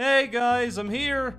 Hey guys, I'm here.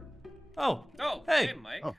Oh, Oh, Hey. hey, Mike. Oh.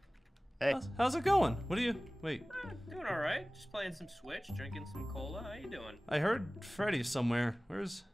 Hey, how's, how's it going? What are you? Wait, Eh, doing all right. Just playing some Switch, drinking some cola. How you doing? I heard Freddy somewhere. Where's?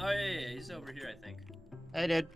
Oh yeah, yeah, yeah, he's over here, I think. hey, dude.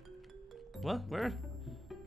What? Where?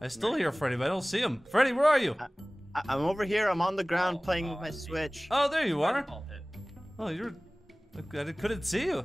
I still hear Freddy, but I don't see him. Freddy, where are you? I I'm over here. I'm on the ground Oh, playing oh, with my Switch. Oh, there you are. Oh, you're. I couldn't see you.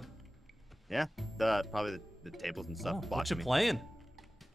Yeah, the probably the, the tables and Oh, stuff what you me. playing?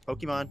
Pokemon.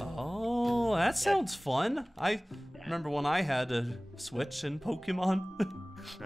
Oh, that sounds fun. I remember when I had a Switch in Pokemon.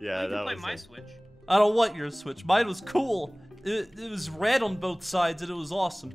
yeah, you can that play was. my it. Switch. I don't want your Switch. Mine was cool. It, it was red on both sides and it was awesome.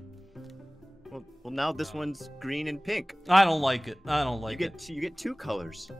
Well, well, now this one's green and pink. I don't like it. I don't you like get it. you get two colors.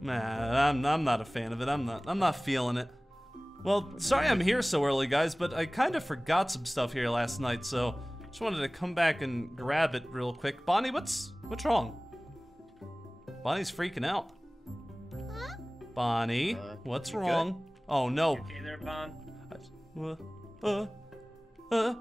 Nah, I'm, I'm not a fan of it. I'm not. I'm not feeling it. Well, sorry I'm here so early, guys, but I kind of forgot some stuff here last night, so just wanted to come back and grab it real quick. Bonnie, what's what's wrong? Bonnie's freaking out. Bonnie, Uh, what's you good? wrong? Oh no. Okay, there, Bon. Uh, uh, uh.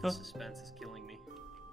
The suspense is killing me.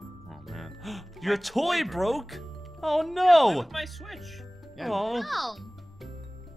Oh man. Your toy toy broke. Oh no. with my Switch. Yeah. Oh, Oh,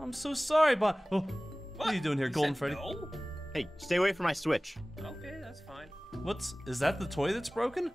I'm so sorry, but Oh, what are you doing here, You Golden Freddy? No? Hey, stay away from my Switch. Okay, that's fine. What's is that the toy that's broken?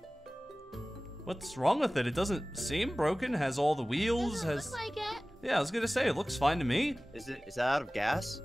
What's wrong with it? It doesn't seem broken. Has all the wheels. doesn't Has look like it. yeah. I was gonna say it looks fine to me. Is it is that out of gas?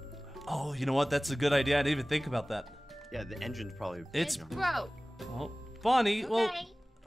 Oh, you know what? That's a good idea. I didn't even think about that. Yeah, the engine's probably. It's you know. broke. oh, Bonnie. Well,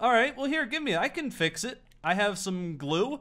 all right. Well, here, give me. it. I can fix it. I have some glue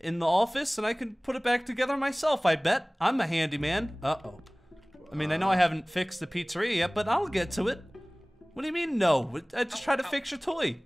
in the office, and I can put it back together myself. I bet. I'm a handyman. Uh oh. I mean, I know I haven't fixed the pizzeria yet, but I'll get to it. What do you mean, no? I just try to fix your toy.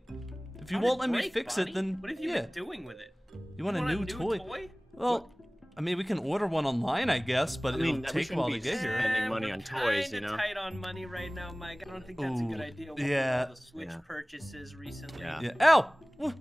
If you How won't let me fix Bonnie? it, then What have you yeah. been doing with it? You want a Want new, toy? toy? Well, I mean, we can order one online, I guess, but I mean, it'll take a while to shouldn't be get here. spending money on toys, you kinda know? tight on money right now, Mike. I don't think that's a good Ooh, idea. What yeah. all the Switch Yeah. purchases recently. Yeah. Yeah. Ow!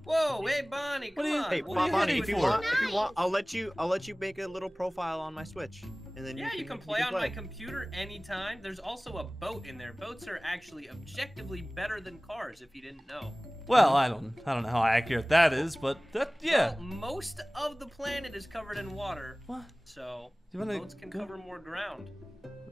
Whoa, hey Bonnie, What are you- on. Hey, What what you Bonnie, if you want, if you want, I'll let you. I'll let you make a little profile on my Switch, and then Yeah, you you can, can play on play. my computer anytime. There's also a boat in there. Boats are actually objectively better than cars, if you didn't know. Well, I don't, I don't know how accurate that is, but that, yeah. Well, most of the planet is covered in water, What? so You boats can go- cover more ground.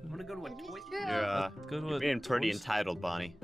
Want to go to a toy true. You're, uh, Good you're with being pretty toys. entitled, Bonnie.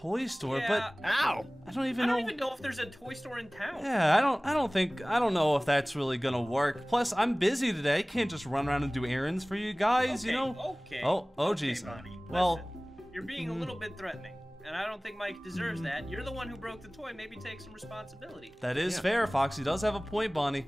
Toy store, Yeah, but Ow! I don't even I even don't know. even know if there's a toy store in town. Yeah, I don't, I don't think, I don't know if that's really gonna work. Plus, I'm busy today. I can't just run around and do errands for you guys, okay, you know. Okay. Oh, oh, okay, jeez. Bonnie, Well, listen, you're being a mm. little bit threatening, and I don't think Mike deserves Mm. that. You're the one who broke the toy. Maybe take some responsibility. That is Yeah. fair. Foxy does have a point, Bonnie.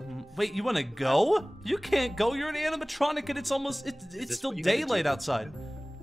Mm, Wait, you want to go? You can't go. You're an animatronic, and it's almost it's it's still what you had to daylight outside.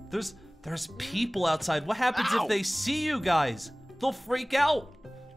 There's there's people outside. What happens Ow. if they see you guys? They'll freak out.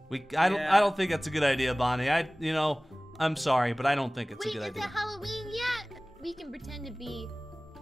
We I don't I don't think that's a good idea, Bonnie. I you know I'm sorry, but I don't think it's Wait, a good is it idea. Halloween yet? We can pretend to be.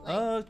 Like, Uh,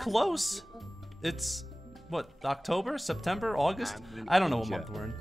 close. people. It's what October, September, August. I'm an I don't know what month we're in.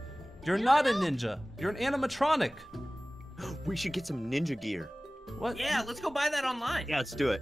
You're You not a ninja. You're an animatronic. We should get some ninja gear. What? Yeah, let's go buy that online. Yeah, let's do it.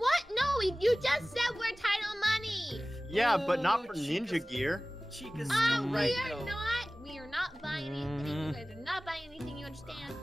What? No, you just said we're tight on money. Yeah, but not Oh, for Chica's- ninja gear. Chica's Mm. Uh, still we are though. not. We are not buying anything. Mhm. You guys are not buying anything. You understand?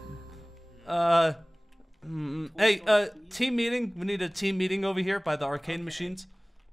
Uh, mm, hey, uh, team meeting. We need a team meeting over here by the arcade Okay. machines.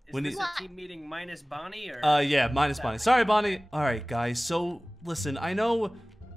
Is we this need- a team meeting minus Bonnie or? Uh, yeah, minus Bonnie. Sorry, Bonnie. All right, guys. So listen, I know,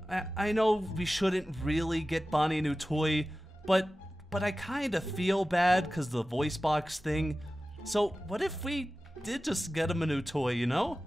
I, I know we shouldn't really get Bonnie a new toy, but but I kind of feel bad because the voice box thing. So what if we did just get him a new toy? You know?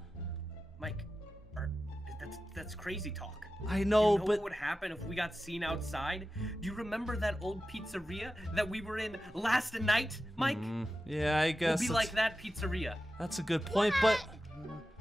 Mike, are, that's that's crazy talk. I know, you know, but what would happen if we got seen outside? Do you remember that old pizzeria that we were in last night, Mike? Mm, yeah, I We'll guess be like that pizzeria. that's a good point. But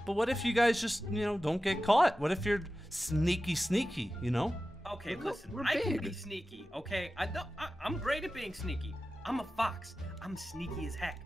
but what if you guys just you know don't get caught? What if you're sneaky, sneaky? You know? Okay, We're- listen. we're I can be sneaky. Okay, I don't. I, I'm great at being sneaky. I'm a fox. I'm sneaky as heck.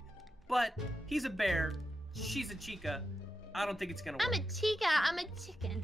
But he's a bear. She's a chica. I don't think it's gonna work. I'm a chica. I'm a chicken.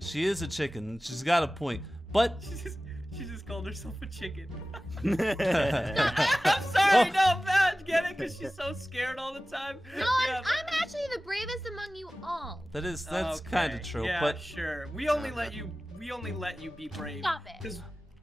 She is a chicken. She's got a point. But She just, she just called herself a chicken. yeah, I'm sorry, oh. no offense. Get it? Because she's so scared all the time. No, Yeah, I'm, I'm actually the bravest among you all. That is that's kind of true, Yeah, but sure. We only let you. We only let you be brave. Stop it. 'cause-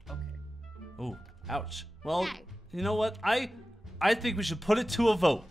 okay. oh, ouch. Well, Okay. you know what? I I think we should put it to a vote.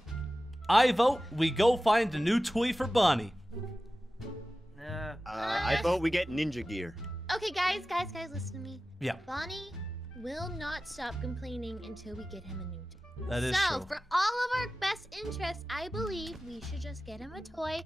I vote we go find a new toy for Bonnie. Nah. Uh, I vote we get ninja gear. Okay, guys, guys, guys, listen to me. Yeah. Bonnie will not stop complaining until we get him a new toy. That is so, true. for all of our best interests, I believe we should just get him a toy.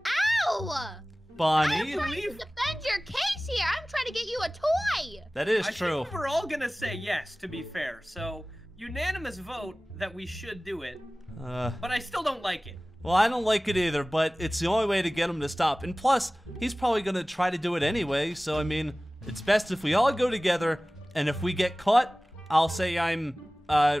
Ow! I'm Bonnie, trying to defend your case here. I'm trying to get you a toy. that is I true. think we're all gonna say yes. To be fair, so unanimous vote that we should do it. Uh, But I still don't like it. well, I don't like it either, but it's the only way to get him to stop. And plus, he's probably gonna try to do it anyway. So I mean, it's best if we all go together. And if we get caught, I'll say I'm uh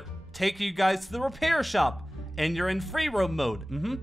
taking you guys to the repair shop, and you're in free roam mode. Mm-hmm.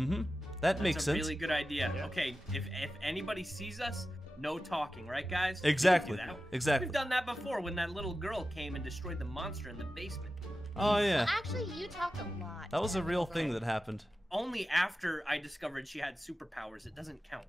Mm-hmm. That That's makes a sense. really good idea. Yeah. Okay, if if anybody sees us, no talking, right, guys? We can do Exactly. that. Exactly. We've done that before when that little girl came and destroyed the monster in the basement. Oh yeah. Well, actually, you talk a lot. That was a real thing that happened. Only after I discovered she had superpowers. It doesn't count.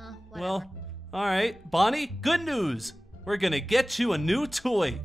Uh, Well, all right, Bonnie. Good news. We're gonna get you a new toy,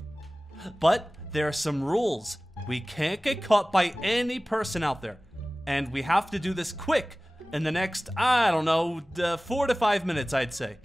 but there are some rules. We can't get caught by any person out there, and we have to do this quick. In the next, I don't know, uh, four to five minutes, I'd say.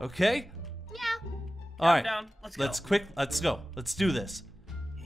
Okay. yeah. All right. down. Let's go. Let's quick. Let's go. Let's do this.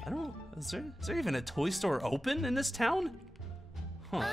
I don't. Is there? Is there even a toy store open in this town? Huh. Um,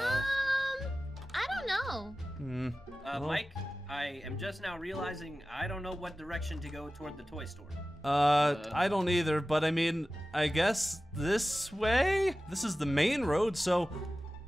I don't know. Hmm. Uh, Well- Mike, I am just now realizing I don't know what direction to go toward the toy store. Uh, I don't either, but I mean, I guess this way? This is the main road, so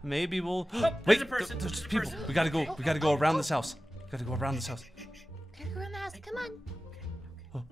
maybe we'll. there's Wait, a person, th- there's there's a people. person. We gotta go. We gotta go around this house. We gotta go around this house. Gotta go around the house. Come on.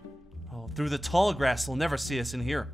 Oh, through the tall grass, they'll never see us in here.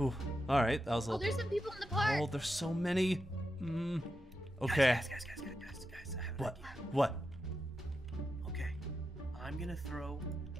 Ooh, all right, that was a Oh, there's some people in the park. Oh, there's so many. Mm. Okay. Guys, guys, guys, guys, guys, guys, I have What? idea. What? Okay. I'm gonna throw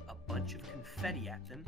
a bunch of confetti at them.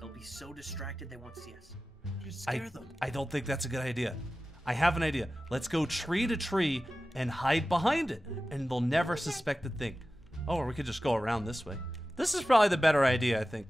They'll be so distracted they won't see us. You I, them. I don't think that's a good idea. I have an idea. Let's go tree to tree and hide behind it, and they'll never suspect a thing. Oh, or we could just go around this way. This is probably the better idea, I think.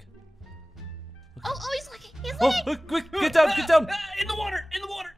Oh, oh, he's looking. He's Oh, looking. look, quick, get down, get down. In the water! In the water!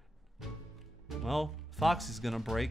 Well, Foxy's gonna break.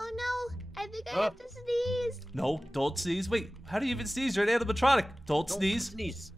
Oh no, I think I Oh. have to sneeze. No, don't sneeze. Wait, how do you even sneeze? You're an animatronic. Don't Don't sneeze. Sneeze.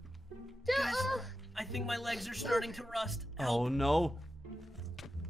Guys, Uh, I think my legs are starting to rust. Oh no.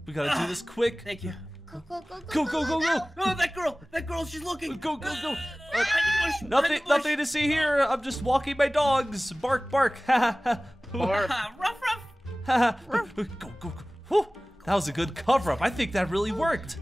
We gotta do this quick. Thank you. go, go, go, Go, go, go, go. Oh, that girl! That girl, she's looking! Go, go, go. Ah, behind the bush, behind Nothing, nothing to see here. I'm just walking my dogs. Bark, bark. Ha ha Bark. Ah, rough, rough! ha. Go, go, go. Whew. That was a good cover up. I think that really worked.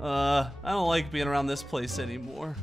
Uh, I don't like being around this place anymore.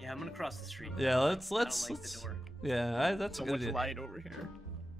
Yeah, I'm gonna cross the street. Yeah, let's let's I don't like let's. the door. Yeah, I, that's a So good much idea. light over here.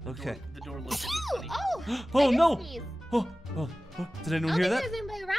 The Okay. Door, the door looks at Oh, funny. oh. Oh, I no. Oh, oh, oh, did I anyone don't hear think that? there's anybody around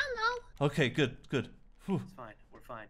though. Okay, good, good. Whew. It's fine. We're fine.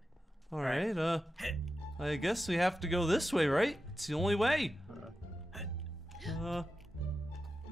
All right. right. Uh, I guess we have to go this way, right? It's the only way. Uh,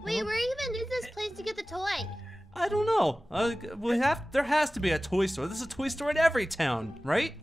Wait, where even is this place to get the toy? I don't know. Uh, we have. There has to be a toy store. There's a toy store in every town, right?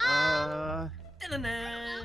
Uh, Da-na-na,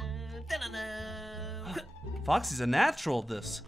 da-na-na. Foxy's a natural at this.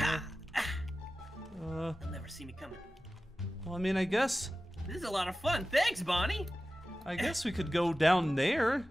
Uh, uh, They'll never see me coming. well, I mean, I guess, This is a lot of fun. Thanks, Bonnie. I guess we could go down there.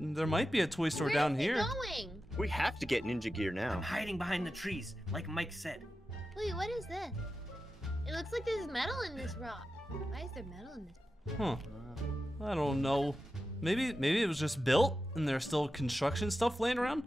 There might be a toy store Where down is he here. going? we have to get ninja gear I'm now. hiding behind the trees, like Mike said. Wait, what is this? It looks like there's metal in this rock. Why is there metal in this? Huh? I don't know. Maybe, maybe it was just built, and there's still construction stuff laying around.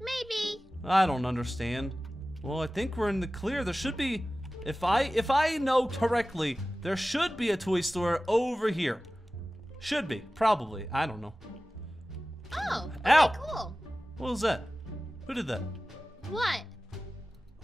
Maybe. I don't understand. Well, I think we're in the clear. There should be, if I if I know correctly, there should be a toy store over here. Should be, probably. I don't know. Oh. Ow. Okay, cool. What was that? Who did that? What?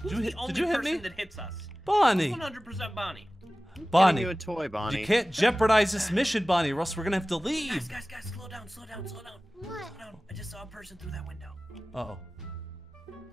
Who's you hit- did you hit person me? that hits us? Bonnie. 100% Bonnie. Getting Bonnie. you a toy, Bonnie. You can't jeopardize this mission, Bonnie, or else we're gonna have to leave. Guys, guys, guys, slow down, slow down, slow down. What? Slow. I just saw a person through that window. Uh oh.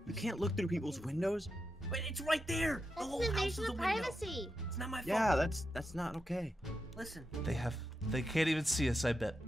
You can't look through people's windows. But it's right there. The That's whole an house is invasion a of window. privacy. It's not my fault. Yeah, that's that's not okay. Listen, They have. They can't even see us. I bet.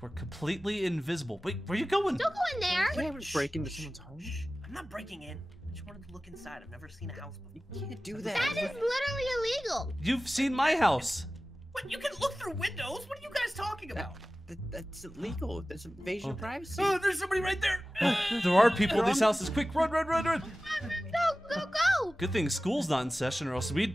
We're completely invisible. Wait, where are you going? Don't go in there. You can't break into shh, someone's home. shh. I'm not breaking in. I just wanted to look inside. I've never seen a house before. You can't do That that. is literally illegal. You've seen my house. What? You can look through windows? What are you guys talking about? That- that's illegal. That's invasion of Oh. privacy. Oh, there's somebody right there. Oh, there are people in these houses. Quick, run, run, run, run. Go, go, go. Good thing school's not in session, or else we'd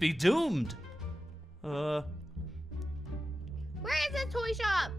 be doomed. Uh, Where is the toy shop?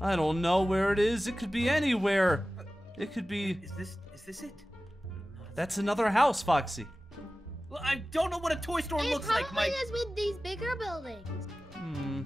I don't know where it is. It could be anywhere. It could be. Is this is this it? That's another house, Foxy. Well, I don't know what a toy store It looks probably like, Mike. It probably is with these bigger buildings. Hmm.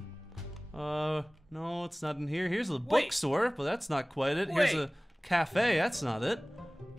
Uh, no, it's not in here. Here's a Wait. bookstore, but that's not quite it. Here's a cafe. That's not it.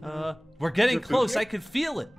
Uh, we're getting Is there food close. I could feel it.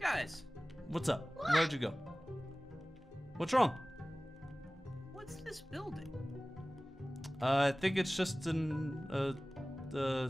Guys, What's up? Where'd you go? What's wrong? what's this building? Uh, I think it's just an uh, uh,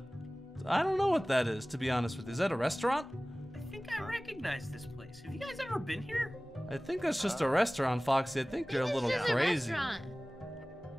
I don't know what that is. To be honest with you, is that a restaurant? I think I recognize this place. Have you guys ever been here? I think that's just a restaurant, Foxy. I think you're a little crazy. A restaurant.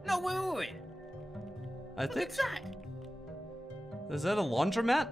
No, wait, wait, wait. I Look think inside. is that a laundromat?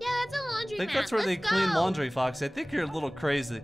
Yeah, that's a laundromat. I think that's where they Let's clean go. laundry, Foxy. I think you're a little crazy.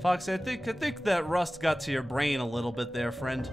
Foxy, I think I think that rust got to your brain a little bit there, friend.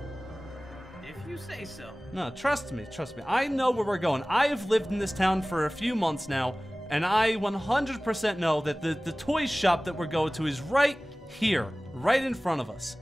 If you say so. No, trust me, trust me. I know where we're going. I've lived in this town for a few months now, and I 100% know that the, the toy shop that we're going to is right here, right in front of us.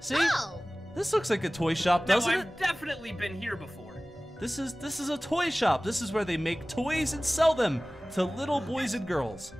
See? Oh, This looks like a toy shop, No, doesn't no, I've it? definitely been here before. This is this is a toy shop. This is where they make toys and sell them to little boys and girls.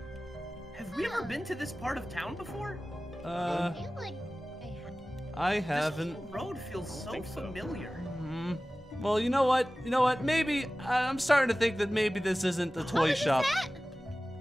Have we ever been to this part of town before? Uh, I feel like I have. I This haven't. whole road feels so don't so. familiar. Hmm. Well, you know what? You know what? Maybe I'm starting to think that maybe this isn't the Oh, toy is shop. that?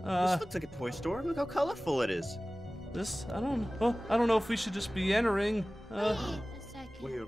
Uh, this looks like a toy store. Look how colorful it is. this I don't. Well, I don't know if we should just be entering. Uh, Wait. Wait,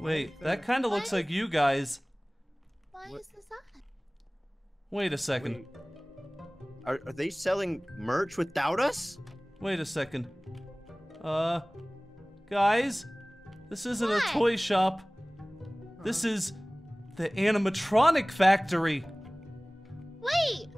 wait, that kind of looks What? like you guys. Why what- is this on? Wait a second. wait. Are, are they selling merch without us? Wait a second. Uh, guys, this isn't a toy shop. This is the animatronic factory. Wait,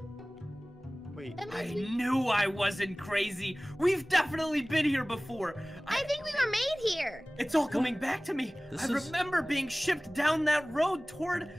Wait, that I be. knew I wasn't crazy. We've definitely been here before. I think we were made here. It's all coming back to me. This I is- remember being shipped down that road toward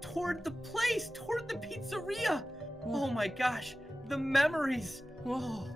toward the place, toward the pizzeria. Oh my gosh, the memories. Oh,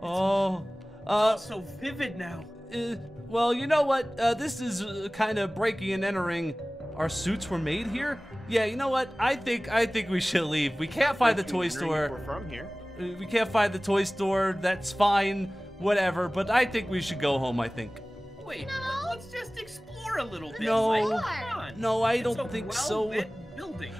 Oh, it's uh, so vivid now. uh, well, you know what? Uh, this is uh, kind of breaking and entering. Our suits were made here. Yeah, you know what? I think I think we should leave. We can't find the toy store. We're store. from here. Uh, We can't find the toy store. That's fine. Whatever. But I think we should go home. I think. Wait, No. let's just explore a little bit. No. Mike. No, I It's don't a think so. Building.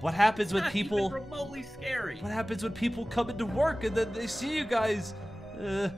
What happens when Not people? even remotely scary. What happens when people come into work and then they see you guys? Uh,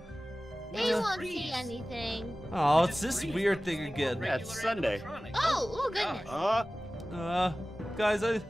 They Yeah. won't Freeze. see anything. oh, We it's this breathe weird thing again. called Yeah, it's Sunday. animatronics. Oh, oh goodness. Uh, Uh, guys, I.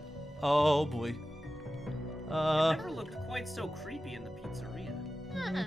Oh boy. Uh, It never looked quite so creepy in the pizzeria. Huh.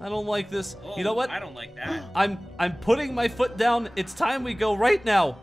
I don't like this. Oh, You know what? I don't like that. I'm I'm putting my foot down. It's time we go right now.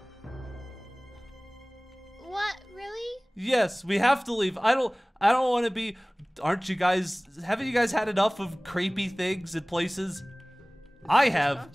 What? Really? Yes, we have to leave. I don't I don't want to be Aren't you guys haven't you guys had enough of creepy things in places? I have.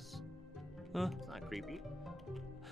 Huh?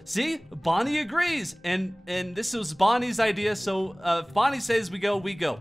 It's not creepy. See, Bonnie agrees, and and this was Bonnie's idea. So uh, if Bonnie says we go, we go.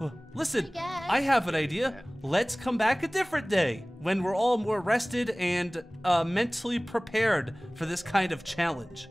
Uh, Listen, I. I have an idea. Let's come back a different day when we're all more rested and uh, mentally prepared for this kind of challenge.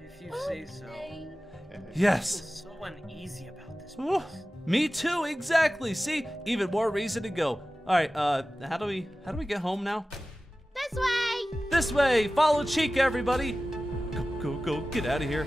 If you say so. Okay. I Yes. feel so uneasy about this Oh, place. me too. Exactly. See, even more reason to go. All right. Uh, how do we how do we get home now? This way. This way. Follow Chica, everybody. Go go go. Get out of here.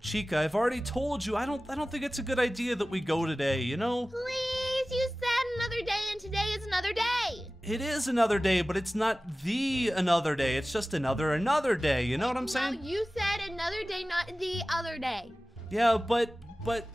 Chica, I've already told you. I don't. I don't think it's a good idea that we go today. You know, Please, you said another day, and today is another day. It is another day, but it's not the another day. It's just another another day. You know what I'm saying? No, you said another day, not the other day. Yeah, but but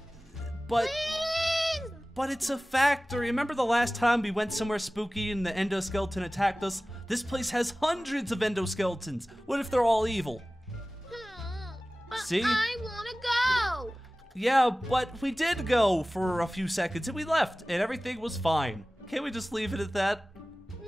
but Please. but it's a factory. Remember the last time we went somewhere spooky and the endoskeleton attacked us? This place has hundreds of endoskeletons. What if they're all evil? Hmm, but See? I wanna go. Yeah, but we did go for a few seconds and we left and everything was fine. Can't we just leave it at that?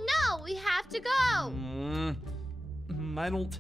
No, we have to go. Mm, I don't.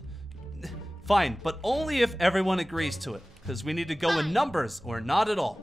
Fine, but only if everyone agrees to it. Because we need to go in numbers or not at all.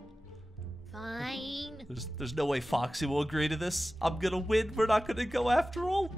Fine. There's, there's no way Foxy will agree to this. I'm gonna win. We're not gonna go after all.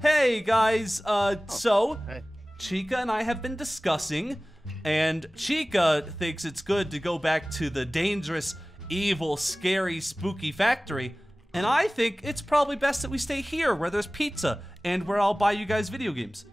Hey guys, uh, so Hey. Chica and I have been discussing, and Chica thinks it's good to go back to the dangerous, evil, scary, spooky factory. And I think it's probably best that we stay here where there's pizza and where I'll buy you guys video games.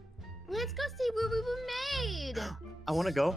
Let's go see where we were made. I want to go.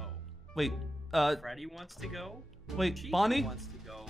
Wait, uh, Freddy wants to go. wait, Chica Bonnie? wants to go.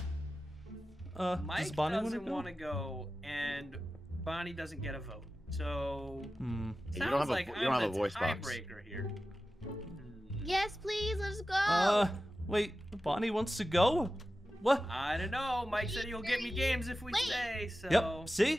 Uh, Mike does Bonnie want to doesn't want to go, and Bonnie doesn't get a vote. So Hmm. Hey, you sounds don't have a- like you I'm don't have the a voice box. tiebreaker here. Yes, please. Let's go. Uh, wait, Bonnie wants to go? What? I don't know. Mike said he'll get me games if we Wait. stay. So Yep, see?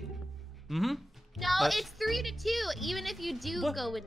Mm-hmm. no, but- it's three to two. Even if you do What? go with.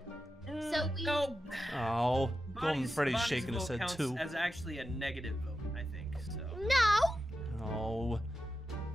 Mm, So we- no. Oh, Golden Freddy's Bonnie's shaking his head too. As actually a negative vote, I think. So No. Oh.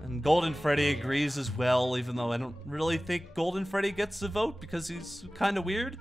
And Golden Freddy agrees as well, even though I don't really think Golden Freddy gets the vote because he's kind of weird.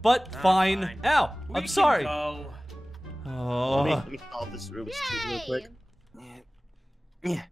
But Ah, fine. fine. Ow! We I'm sorry. go. Oh. Let, me, let me solve this Rubik's Cube real Yay. quick. Yeah.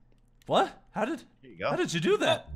What? How did There you go. How did you do that?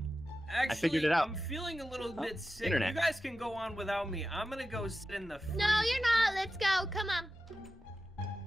Actually, figured it out. I'm feeling a little Huh? bit sick. Internet. You guys can go on without me. I'm gonna go sit in the. No, you're not. Let's go. Come on.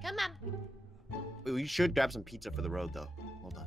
Come on. We should grab some pizza for the road, though. Hold on.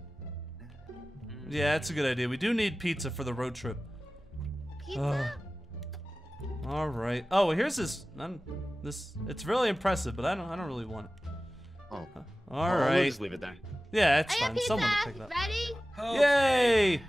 Mm. Yeah, that's a good idea. We do need pizza for the road trip. Pizza. Uh, all right. Oh, well, here's this. I'm, this. It's really impressive, but I don't. I don't really want it. Oh. All Oh, We'll just leave it there. Yeah, that's I fine. pizza. Someone will pick that. Ready? Okay. Yay!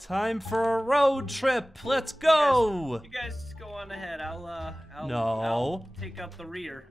Time for a road trip. Let's go. You guys just go on ahead. I'll uh. I'll, No. I'll take up the rear.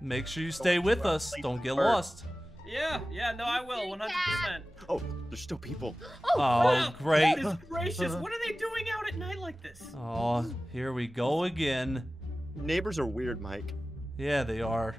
Make sure you stay with us. Don't get Bird. lost. Yeah, yeah, no, I will, 100%. Oh, there's still people. Oh, Oh, Wow, great. Goodness gracious, what are they doing out at night like this? Oh, here we go again. Neighbors are weird, Mike. Yeah, they are.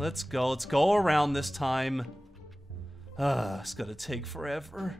Oh. Let's go. Let's go around this time. Ah, it's gonna take forever.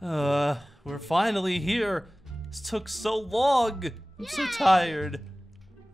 Uh, we're finally here. This took so long. I'm so tired.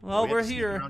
Well, we we're to sneak here.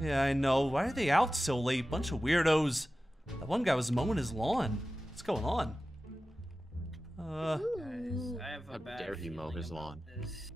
Around your neighbors. Yeah, I know. Why are they out so late? Bunch of weirdos. That one guy was mowing his lawn. What's going on? Uh, Guys, I have a How bad dare he mow his lawn. this.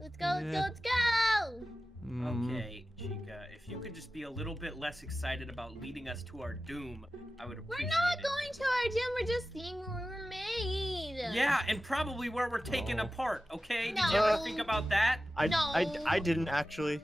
Let's go. Let's go. Let's go. mm, Okay, Chica, if you could just be a little bit less excited about leading us to our doom, I would appreciate We're not it. going to our gym. We're just seeing where we were made. Yeah, and probably where we're taken Oh. apart, okay? Did you ever think about that? I, I, I No. didn't actually.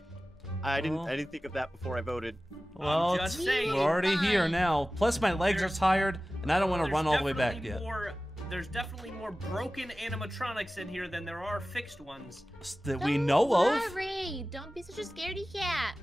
I didn't. I didn't think of that before I voted. well, I'm just saying. we're already here now. Plus, my legs are tired, and I don't want to run all the way back definitely yet. More, there's definitely more broken animatronics in here than there are fixed ones. That we Don't know of. worry. Don't be such a scaredy cat.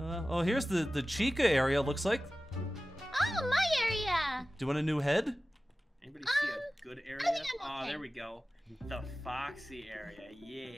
Uh, oh, here's the the Chica area. Looks like. Oh, my area. Do you want a new head? Anybody see Um, a good area? think I'm Oh, okay. there we go. The Foxy area, yeah.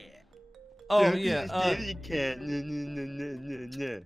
Oh Daddy, yeah. Uh, Daddy can't. No,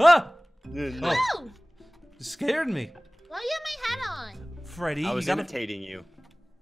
ah! no, no. Oh. You scared me, Well, you have my hat on. Freddy. I you was gotta imitating you.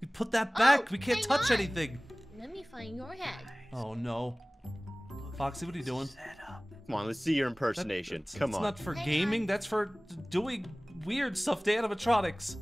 you put that back. Oh, we can't hang touch on. anything. Let me find your head. Oh no. Look Foxy, what are you doing? Come on, let's see your That- impersonation. that's- Come that's on. not for Hang gaming. on. That's for doing weird stuff to animatronics.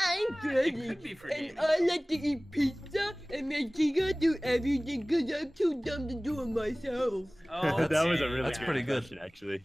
I'm It Freddy, could be for and. I like to eat pizza, and my Chica do everything because I'm too dumb to do it myself. Oh, that was a dang. really That's good pretty good. impression, actually.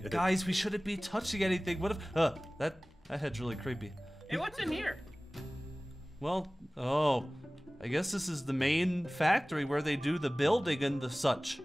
Guys, we shouldn't be touching anything. What if? Uh, that that head's really creepy. Hey, what's in here? Well, oh, I guess this is the main factory where they do the building and the such.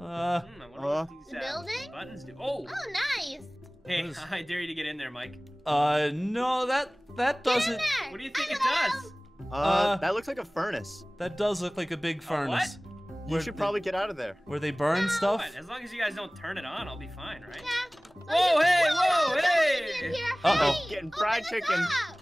Uh, I what these The uh, building? buttons do. Oh, Oh, nice. Hey, What is- I dare you to get in there, Mike. uh, no, that that Get in doesn't. there. What do you think I'm it does? uh, Uh, that looks like a furnace. That does look like a big furnace. You Where should they- probably get out of there. Where they burn stuff. What? As long as you guys don't turn it on, I'll be fine, right? Yeah. Whoa, hey, whoa, somebody's hey! in here. Uh-oh. Hey, Getting fried chicken. up.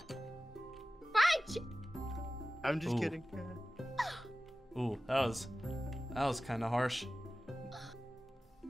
Fried chicken. I'm just Ooh. kidding. Ooh, that was that was kind of harsh.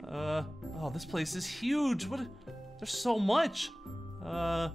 Uh, oh, this place is huge. What? There's so much. Uh, I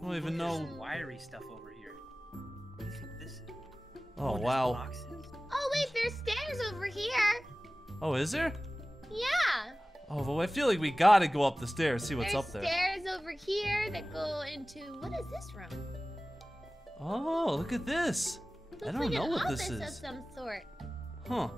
don't even There's know. some wiry stuff over here. What do you think this is? Oh there's wow. boxes. Oh wait, there's stairs over here. Oh, is there? Yeah. Oh, well, I feel like we gotta go up the stairs, see what's there's up there. stairs over here that go into what is this room? Oh, look at this. Looks I don't like know an what this is. of some sort. Huh.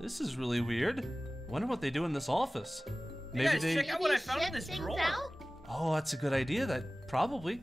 This is really weird. Wonder what they do in this office. Hey, Maybe guys, they. check out what I found in this drawer. out? Oh, that's a good idea. That probably.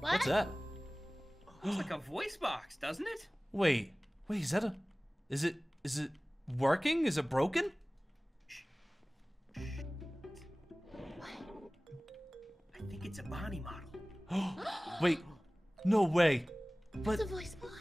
What? What's that? Looks like a voice box, doesn't it? Wait, wait. Is that a? Is it? Is it working? Is it broken? I think it's a Bonnie model. wait. No way. But It's a voice box.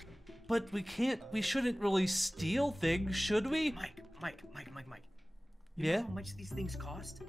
but we can't. We shouldn't really steal things, should we? Mike, Mike, Mike, Mike, Mike. You Yeah. know how much these things cost?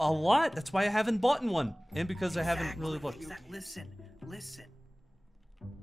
A lot. That's why I haven't bought one, and because I haven't Exactly, really looked. exact- Listen, listen.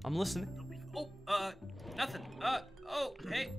I'm listening. Oh, uh, nothing. Uh, oh, hey,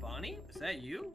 Bonnie, is that you?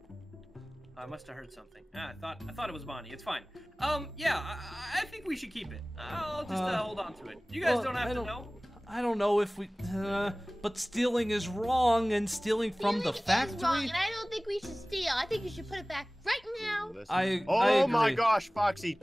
I must have heard something. Ah, I thought I thought it was Bonnie. It's fine. Um, yeah, I, I think we should keep it. I'll just uh, Uh, hold on to it. You guys well, don't have I to don't- know. I don't know if we. Uh, but stealing is wrong, and stealing from the Stealing is factory. wrong, and I don't think we should steal. I think you should put it back right now. I- oh I my gosh, Foxy!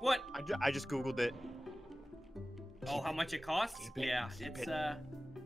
What? I, ju- I just googled it. Oh, how much it costs? Keep it, Yeah, keep it's it. uh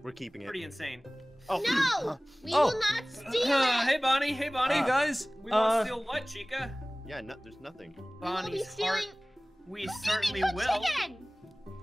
We're keeping it. pretty insane. Oh, No, we Oh. will not steal Uh, it. hey, Bonnie. Hey, Bonnie. Hey guys. We won't uh, steal what, Chica? yeah, no, there's nothing. we will be stealing. heart. We Who certainly made me cook will. Chicken?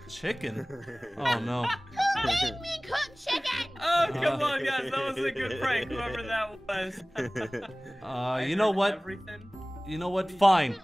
Chicken. Oh no. Who made me cook chicken? Oh, come Uh. on, guys. That was a good prank, whoever that was. Uh, you know what? Everything. You know what? Fine.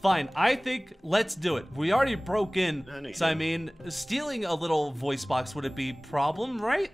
Fine. I think let's do it. We already broke in. I So I mean, stealing a little voice box would it be problem, right?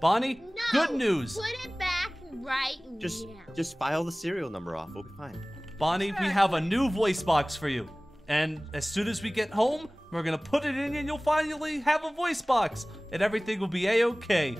Bonnie, No. good news. Put it back right just, now. just file the serial number off. We'll be fine. Bonnie, we have a new voice box for you. And as soon as we get home, we're gonna put it in and you'll finally have a voice box. And everything will be a-okay.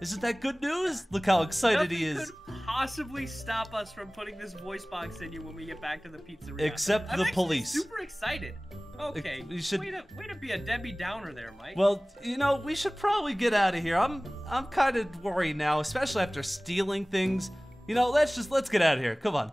Isn't that good news? Look how excited he Nothing is. could possibly stop us from putting this voice box in you when we get back to the pizzeria. Except I'm the police. Super excited. Okay. you should- Way to, way to be a Debbie Downer there, Mike. Well, you know, we should probably get out of here. I'm I'm kind of worried now, especially after stealing things. You know, let's just let's get out of here. Come on.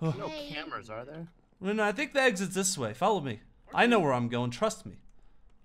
Okay. No cameras, are there? No, no, I think the exit's this way. Follow me. I know where I'm going. Trust me.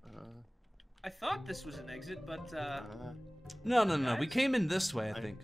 Uh, I thought this was an exit, but uh, No, no, no. We came in this way, I I- think.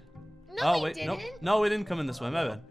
No, oh we wait, didn't. no, no, we didn't come in this way. My bad.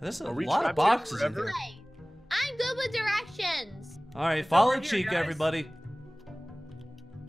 There's a Are we lot of trapped here boxes in forever? here. Right. I'm good with directions. All right, follow over here, Chica, guys. everybody.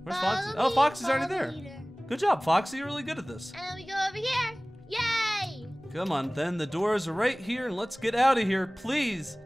Where's Follow Foxy? me, Oh, Foxy's follow already there. the leader. Good job, Foxy. You're really good at this. And we go over here. Yay! Come on, then. The doors are right here, and let's get out of here, please.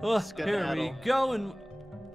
Oh, here we go, and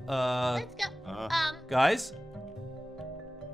uh, Let's go. uh, Um, guys,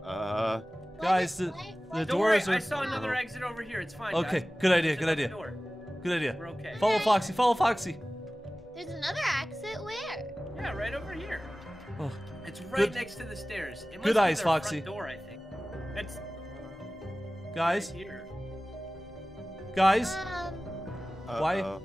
uh, guys, the, Wait, the wait, don't worry. doors I are. saw another exit over here. It's fine. Okay, guys. good idea, good idea, door. good idea. We're okay. Follow Foxy, follow Foxy. There's another exit. Where? Yeah, right over here. Oh, It's right Good- next to the stairs. It must good be eyes, their Foxy. Front door, I think. It's guys, right here. guys, Um. Why- uh,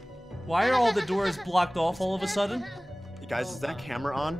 why are all the doors blocked off all of a sudden? guys, is that camera on?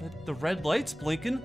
The, the red light's blinking.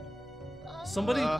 Somebody- Uh,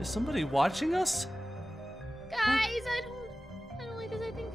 Is somebody watching us? Guys, I don't. I don't like this. I think.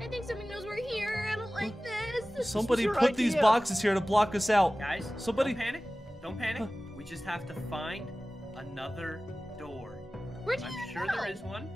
I think somebody knows we're here. I don't like this. Somebody your put these boxes here to block us out. Guys, Somebody- don't panic. Don't panic. We just have to find another door. Where'd I'm sure go? there is one.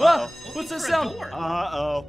Ah, Looking what's this sound? Uh-oh.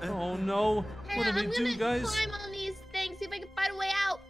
Oh no. Hey, What do we I'm do, gonna guys? climb on these things, see if I can find a way out.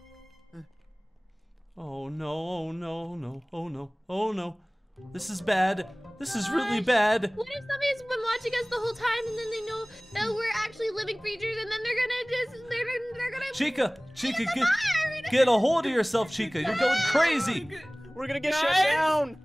Oh no, oh no, oh, no, oh no, oh no. This is bad. This is really Gosh. bad. What if somebody's been watching us the whole time and then they know that we're actually living creatures and then they're gonna just they're gonna they're gonna Chica, Chica, get, fired? get a hold of yourself, Chica. You're going crazy. We're gonna get shut down.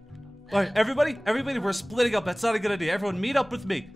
All right, everybody, everybody, we're splitting up. That's not a good idea. Everyone, meet up with me.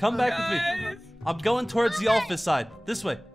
Come back with me. I'm going towards the office side. This way.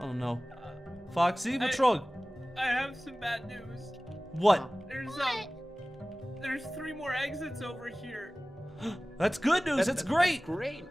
Oh no. Foxy, what's I- wrong? I have some bad news. What? There's um, there's three more exits over here. That's good news. That's great. Great.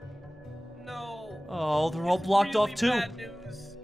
No. Oh, they're all it's blocked really off too. Bad news.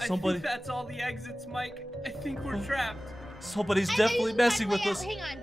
I Somebody, think that's all the exits, Mike. I think we're Oh. trapped. somebody's I know definitely messing with a way us. Hang on.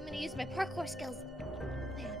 I'm gonna use my parkour skills. Hang on.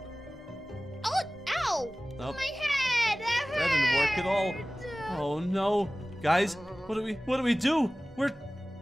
Oh, ow! Nope. My head! That, That didn't work at all. Oh no, guys, what do we, what do we do? We're,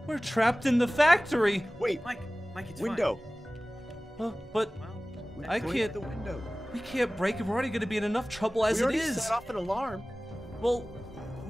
we're trapped in the factory. Wait, Mike, Mike, it's window. Huh, but Well, I can't- The window. we can't break it. We're already gonna be in enough trouble as we it already set off an alarm. Well,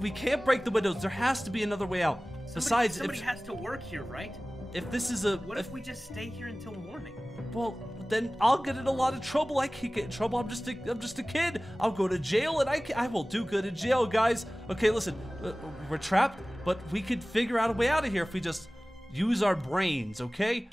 we can't break the windows. There has to be another way out. somebody, Besides, somebody if, has to work here, right? if this is a, What if, if we just stay here until morning? well, then I'll get in a lot of trouble. I can't get in trouble. I'm just a, I'm just a kid. I'll go to jail, and I can, I will do good in jail, guys. Okay, listen, uh, we're trapped, but we could figure out a way out of here if we just use our brains. Okay?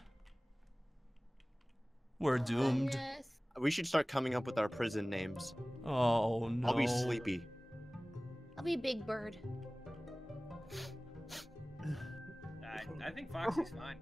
We're doomed. We should start coming up with our prison names. Oh no. I'll be sleepy. I'll be Big Bird. I, I think Foxy's fine.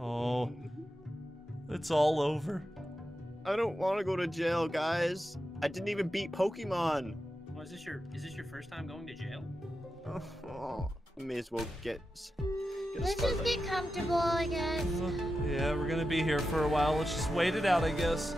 Oh, it's all over. I don't want to go to jail, guys. I didn't even beat Pokemon. Well, is this your is this your first time going to jail? Oh, may as well get. get Let's just get comfortable, I guess. Uh, Yeah, we're gonna be here for a while. Let's just wait it out, I guess.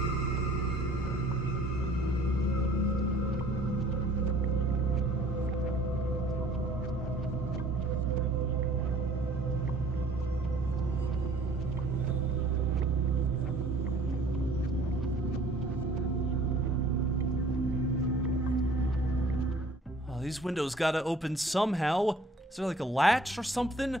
Windows gotta open somehow. Is there like a latch or something?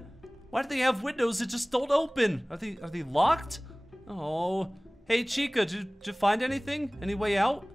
Why do they have windows that just don't open? Are they are they locked? Oh, hey Chica, did you, did you find anything? Any way out?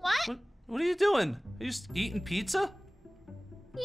What? What what are you doing? Are you just eating pizza? Yeah.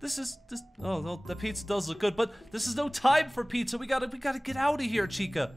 This is this. Oh, well, the pizza does look good, but this is no time for pizza. We gotta we gotta get out of here, Chica.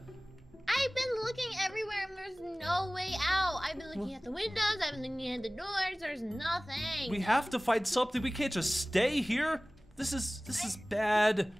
I've been looking everywhere there's no way out. I've been looking at the windows, I've been looking at the doors, there's nothing. We have to find something. We can't just stay here. This is this is bad.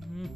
Mhm.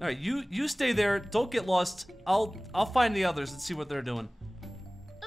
All right, you you stay there. Don't get lost. I'll I'll find the others and see what they're doing.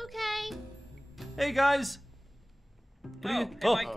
Okay. Hey guys. What are Oh, you? hey, oh, Mike.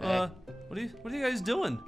uh, what are you what are you guys doing?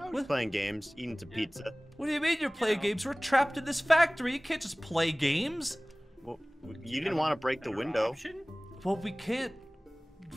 I was What? playing games, eating some pizza. What do you mean you're playing Yeah. games? We're trapped in this factory. You can't just play games. Well, you didn't want to break the window. option? Well, we can't.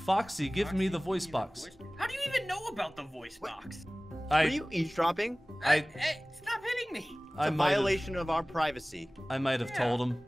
Foxy, give me the voice box. voice- How do you even know about the voice box? Are you eavesdropping? I- Hey, hey, stop hitting me. It's I a might have violation of our privacy. I might have Yeah. told him.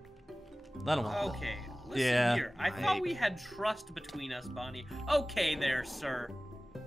I don't want. Okay, listen Yeah. here. I thought we had trust between us, Bonnie. Okay, there, sir.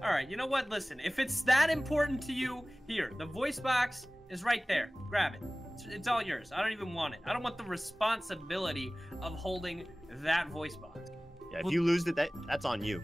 All right, you know what? Listen, if it's that important to you, here, the voice box is right there. Grab it. It's, it's all yours. I don't even want it. I don't want the responsibility of holding that voice box. Yeah, if Well- you lose it, that that's on you.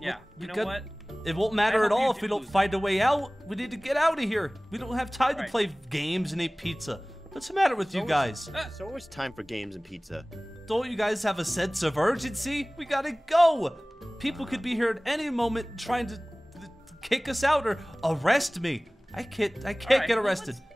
Yeah, we you know got- what? It won't matter at all if we don't lose. find a way out. We need to get out of here. We don't have time to play games and eat pizza. What's the matter with you guys? It's always ah. time for games and pizza. Don't you guys have a sense of urgency? We gotta go. People could be here at any moment trying to, to kick us out or arrest me. I can't. I can't all right, get arrested. let's,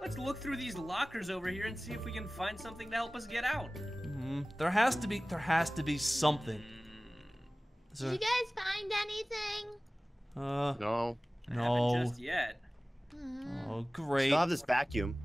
let's look through these lockers over here and see if we can find something to help us get out. Mhm. There has to be. There has to be something. Is Did you guys find anything? uh, No. No. just yet. Hmm. Oh, great. Still have this vacuum.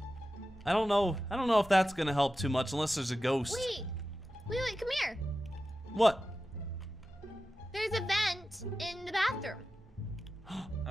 I don't know. I don't know if that's gonna help too much unless there's a ghost. Wait. Wait, wait, come here. What? There's a vent in the bathroom.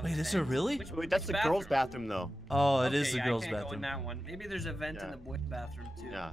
Of Wait, is there really? Which- Wait, that's which the girls' bathroom though. Oh, it okay, is the yeah, girls' I can't Go in bathroom. that one. Maybe there's a vent in the boys' bathroom too. Yeah.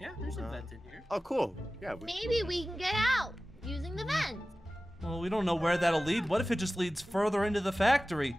Yeah, there's a Uh, vent in here. Oh, cool. Yeah. We, Maybe we can get out using the vent. Well, we don't know where that'll lead. What if it just leads further into the factory?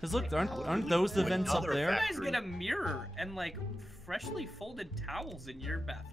Because look, aren't, aren't those the vents up another there? You guys get a mirror and like freshly folded towels in your bathroom.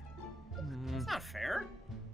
Mm, It's not fair.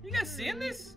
You guys seeing this?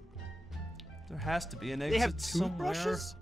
there has to be an exit they have exit somewhere. toothbrushes.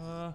Uh,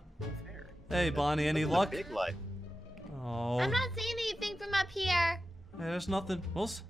hey, Bonnie, any luck? Big life. Oh, I'm not seeing anything from up here. hey, there's nothing. What's,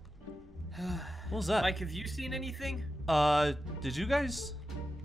what was that? Mike, have you seen anything? Uh, did you guys,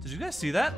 did you guys see that?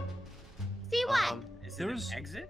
See what? Um, Is There it was- an exit?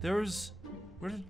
There was, where did,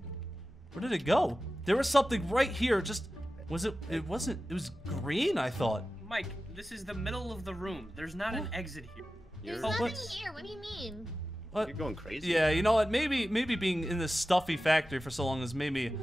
where did it go? There was something right here. Just, was it? It wasn't. It was green. I thought. Mike, this is the middle of the room. There's not an exit here. There's Oh, nothing what's- here. What do you mean? What? you're going crazy. Yeah, you know what? Maybe maybe being in this stuffy factory for so long has made me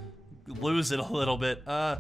lose it a little bit. Uh,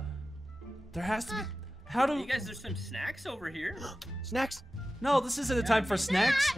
there has to be. How do? You guys, there's some snacks over here. Snacks. No, this isn't a time for snacks.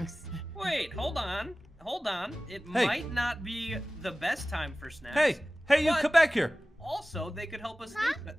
Wait, hold on. Hold on. It Hey. might not be the best time for snacks. Hey, hey, you come back here. Also, they could help us Huh? think.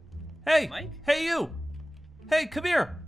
Hey, Mike? hey, you. Hey, come here.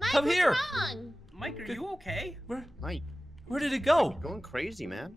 Mike, Come what's here. wrong? Mike, are you okay? Where? Mike, Where did it go? you're going crazy, man.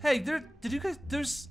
Hey, there. Did you guys? There's.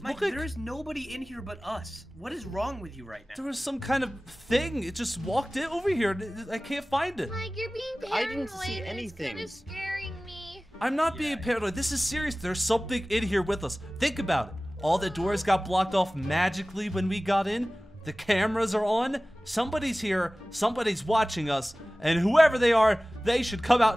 Mike, like there is nobody in here but us. What is wrong with you right now? there was some kind of thing. It just walked in over here. I can't find it. Mike, you're being paranoid. I didn't see and It's kind anything. of scaring me. I'm not Yeah. being paranoid. This is serious. There's something in here with us. Think about it. All the doors got blocked off magically when we got in. The cameras are on. Somebody's here. Somebody's watching us. And whoever they are, they should come out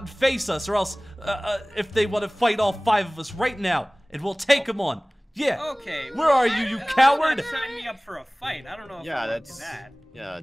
and face us, or else, uh, uh, if they want to fight all five of us right now, and we'll take them on. Yeah. Okay. Where are you, you well, coward? don't Sign me up for a fight. I don't know if Yeah, I wanna that's do that. yeah.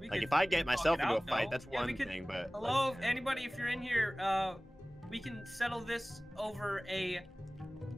We Like if I get myself it into a fight, though. that's Yeah, one could- thing. But Hello, like, anybody, if you're in here, uh, we can settle this over a I can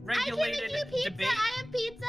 regulated make you pizza. debate. I have pizza.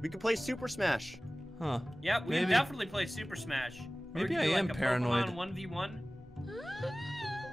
we could play Super Smash. Huh. Yeah, we Maybe- can definitely play Super Smash. Maybe I do, am like, a paranoid. Pokemon 1v1.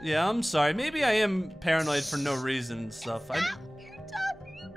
Yeah, I'm sorry. Maybe I am paranoid for no reason and stuff. I... Stop. You're talking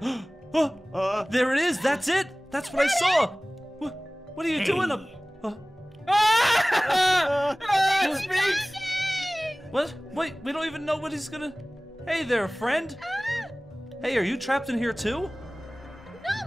about. oh, Uh, there it is. That's it. That's what I saw. What, what are you doing up? Uh, Ah! Ah, it speaks! Hey! what? Wait, we don't even know what he's gonna. Hey there, friend. Hey, are you trapped in here too?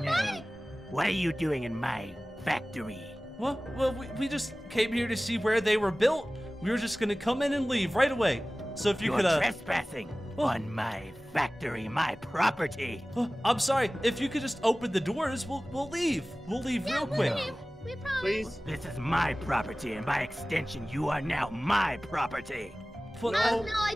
No, Mike. What are you doing in my factory? Well, well, we, we just came here to see where they were built. We were just gonna come in and leave right away. So if you You're could, uh, trespassing Oh. on my factory, my property. uh, I'm sorry. If you could just open the doors, we'll we'll leave. We'll leave Yeah, real we'll quick. leave. We promise. please. This is my property, and by extension, you are now my property. But, No, uh, no, I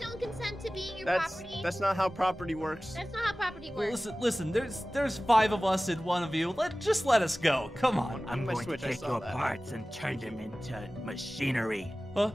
don't consent to being your That's property. that's not how property works. That's not how property well, works. listen, listen. There's there's five of us and one of you. Let just let us go. Come on. I'm my going Switch, to take your that. parts and turn them into machinery. Uh,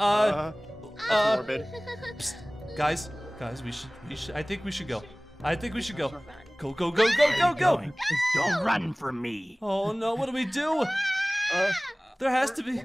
uh, Uh, uh, morbid. Psst, guys, guys, we should, we should. I think we should go. I think we should go. Go, go, go, go, go, go. Don't run from me. Oh no, what do we do? Uh, There has to be.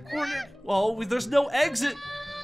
Well, we, there's no exit.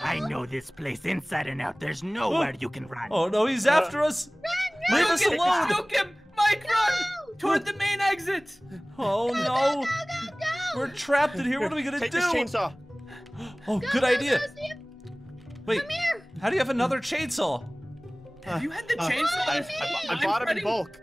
I know this place inside and out. There's nowhere you can run. Oh no, he's after us. Leave us Juke him, alone. Juke him! Mike, run! Toward the main exit! Oh no, Go, go, go. we're trapped in here. What are we gonna take do? this chainsaw. Oh, Go, good go, idea. go, Wait, Come here. how do you have another chainsaw? Have you had the Uh, chainsaw? I, this I, I bought it in bulk.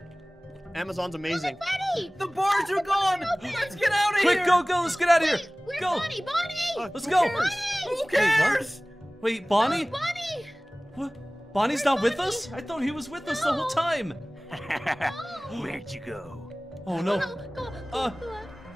Amazon's amazing. Buddy. The bars are gone! Let's get out of Quick, here! go, go. Let's get out of here. Wait, where's Go. Bonnie? Bonnie. Uh, Let's go. cares? Who cares? Wait, Bonnie? Bonnie. What? Bonnie's not with us? I thought he was with us the whole No. time. Where'd you go? Oh no. Go, go, Uh.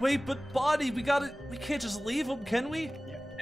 Wait, but Bonnie, we gotta. We can't just leave him, can we?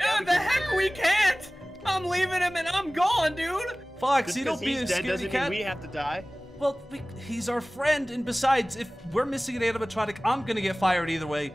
Yeah, the heck we can't! I'm leaving him and I'm gone, dude! Fox, Just you 'cause don't be a he's dead scaredy doesn't cat. mean we have to die. Well, we, he's our friend, and besides, if we're missing an animatronic, I'm gonna get fired either way.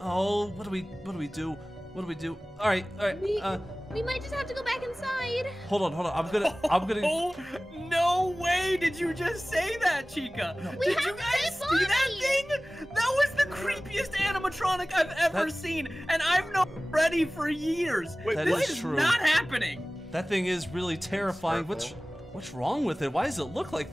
Oh, what do we, what do we do? What do we do? All right, all right. We, Uh, we might just have to go back inside. hold on, hold on. I'm gonna, I'm gonna. Oh, no way did you just say that, Chica! We did you guys save see that thing? That was the creepiest animatronic I've ever That- seen, and I've known Freddy for years. Wait, That this is is true. not happening. That thing is really terrifying. What's what's wrong with it? Why does it look like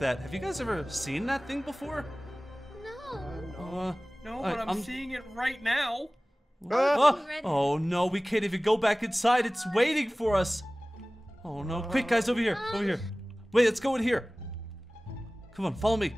that? Have you guys ever seen that thing before? No. Uh, No, I- but I'm, I'm- seeing it right now. Ah! oh, no, we can't even go back inside. It's waiting for us. Oh no, quick guys, over here, over here. Wait, let's go in here. Come on, follow me.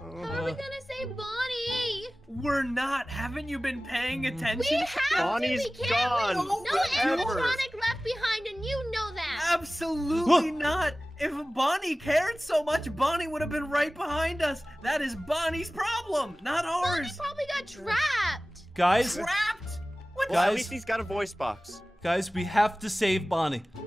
How are we gonna save Bonnie? We're not. Haven't you been paying We attention? have Bonnie's to. We can't. gone. We, no Forever. animatronic left behind, and you know that. Absolutely not. If Bonnie cared so much, Bonnie would have been right behind us. That is Bonnie's problem, not Bonnie ours. probably got trapped. guys, Trapped. What? Well, at least he's got a voice box. guys, we have to save Bonnie.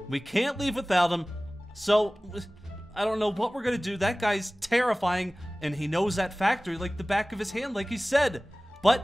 We can't leave without him. So, I don't know what we're gonna do. That guy's terrifying, and he knows that factory like the back of his hand, like he said. But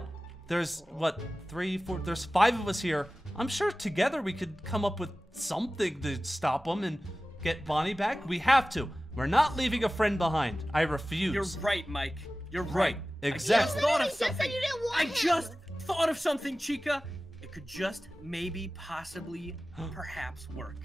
there's what three, four? There's five of us here. I'm sure together we could come up with something to stop them and get Bonnie back. We have to. We're not leaving a friend behind. I refuse. You're right, Mike. You're Right, right. exactly. I just thought of something. you didn't want I him. just thought of something, Chica. It could just maybe, possibly, perhaps work.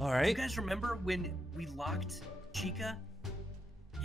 All You guys remember when we locked Chica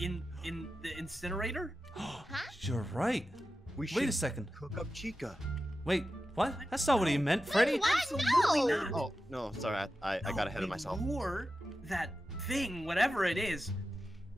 in in the incinerator? huh? You're right. We should Wait a second. cook up Chica. Wait, what? That's not what he meant, Freddy. What? Absolutely No. not. Oh no, sorry, I, I, I got ahead of myself. Lure that thing, whatever it is,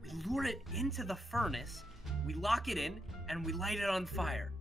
we lure it into the furnace, we lock it in, and we light it on fire.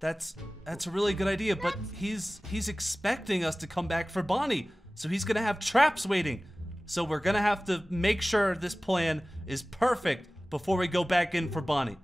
That's that's a really good idea, but he's he's expecting us to come back for Bonnie. So he's going to have traps waiting. So we're going to have to make sure this plan is perfect before we go back in for Bonnie.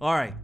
All right.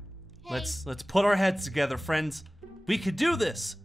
Hey. Let's let's put our heads together, friends. We could do this.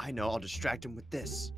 I know. I'll distract him with this.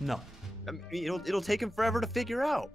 No. I mean, it'll it'll take him forever to figure out.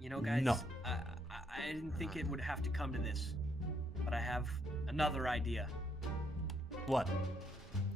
You know, guys, No. I, I, I didn't think it would have to come to this, but I have another idea. What?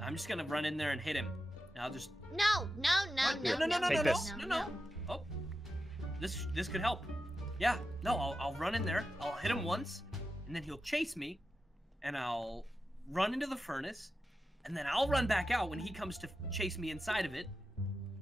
I'm just gonna run in there and hit him. And I'll just No, no, no, What? no, no, no, no, Take no, this. no, no, no. Oh, this this could help. Yeah, no, I'll I'll run in there. I'll hit him once, and then he'll chase me, and I'll run into the furnace, and then I'll run back out when he comes to chase me inside of it.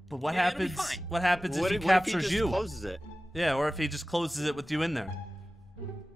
But what Yeah, happens? What happens what if he if, what if he captures just you? closes it? Yeah, or if he just closes it with you in there.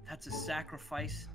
That's a sacrifice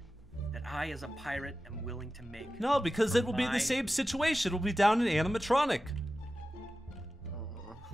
that I, as a pirate, am willing to make. No, because it will be the same situation. It'll be down in animatronic.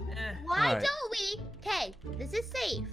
Eh, Why Alright. don't we? Okay, this is safe.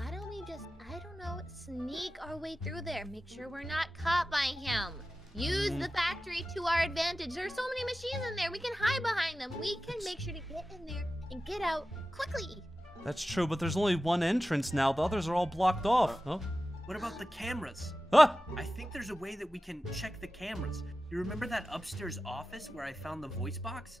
Know, sneak our way through there? Make sure we're not caught by him. Use Mm. the factory to our advantage. There's so many machines in there. We can hide behind them. We can make sure to get in there and get out quickly. That's true, but there's only one entrance now. The others are all blocked off. Oh. what about the cameras? Ah! I think there's a way that we can check the cameras. You remember that upstairs office where I found the voice box?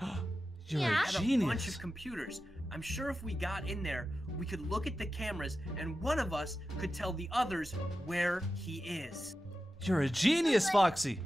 You're Yeah. a had a bunch of computers. I'm sure if we got in there, we could look at the cameras and one of us could tell the others where he is. You're a genius, Foxy.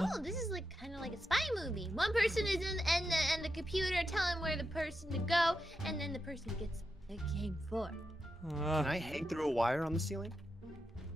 Oh, this is like kind of like a spy movie. One person is in and the, and the computer telling where the person to go, and then the person gets the game for. Uh, Can I hang through a wire on the ceiling?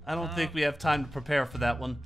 I don't Uh, think we have time to prepare for that one.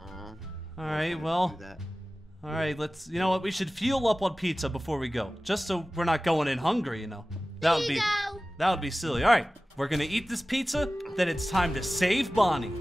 Aw, All right, do well, that. All right. Let's. You know what? We should fuel up on pizza before we go, just so we're not going in hungry. You know, that would There be you go. that would be silly. All right, we're gonna eat this pizza. Then it's time to save Bonnie.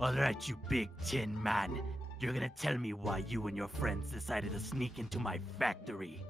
Alright, you big tin man. You're gonna tell me why you and your friends decided to sneak into my factory.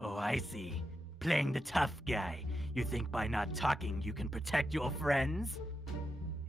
Oh, I see. Playing the tough guy. You think by not talking you can protect your friends?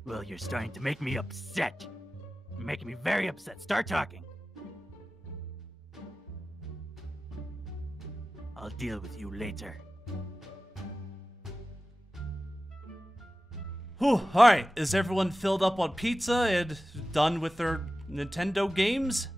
Well, you're starting to make me upset. You're making me very upset. Start talking. I'll deal with you later. Whew. All right. Is everyone filled up on pizza and done with their Nintendo games?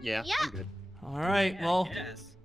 Yeah, Yeah. I'm good. All right. Yeah, well.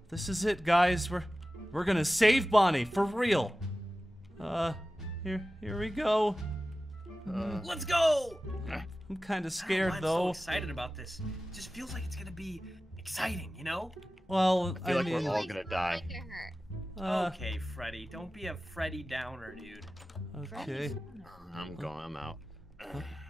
This is it, guys. We're we're gonna save Bonnie for real. Uh, here here we go. Uh, Let's go! I'm kind of I don't know scared why I'm though. so excited about this. It just feels like it's gonna be exciting, you know? Well, I I, feel like mean, we're all gonna die. Like it hurt. Uh, okay, Freddy, don't be a Freddy Downer, dude. okay. I'm going. I'm out.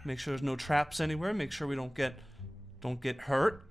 Make sure there's no traps anywhere. Make sure we don't get don't get hurt.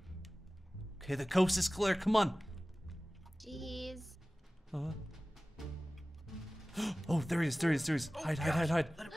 Okay, the coast is clear. Come on. Jeez. Uh. Oh, there he is. There he is. There he is. Oh, Hide, hide, hide, hide. Let him,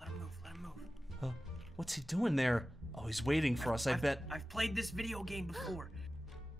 let him move. Let him move. Oh, what's he doing there? Oh, he's waiting for us. I I've, bet. I've played this video game before.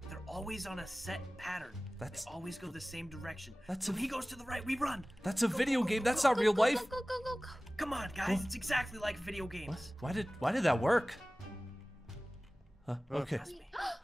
They're always on a set pattern. That's- They always go the same direction. That's so a- he goes to the right, we run. That's a video game. That's not Go, real go, life. Go, go, go, go, go. Come on, guys. It's exactly like video What? games. Why did Why did that work? Huh, okay. Trust.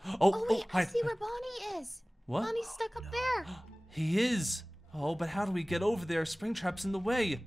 Oh, Oh, oh, wait, I hide. see where Bonnie is. What? Bonnie's stuck up oh, there. He is. Oh, but how do we get over there? Springtrap's in the way.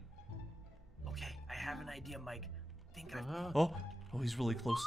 Okay, I have an idea, Mike. Think I've Uh, Oh, oh, he's really close.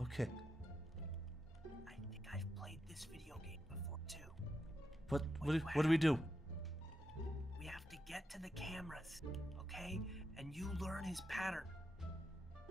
Okay. I think I've played this video game before too. What what do, what do we do? We have to get to the cameras, okay? And you learn his pattern.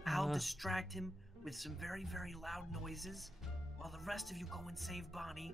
I'll Uh. distract him with some very, very loud noises, while the rest of you go and save Bonnie,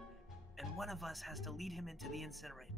and one of us has to lead him into the incinerator.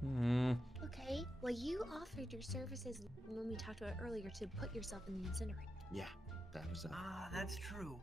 Hmm. Okay, well, you offered your services when we talked about earlier to put yourself in the incinerator. yeah, that was. Uh, Ah, that's true.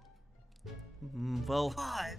Mm, well, But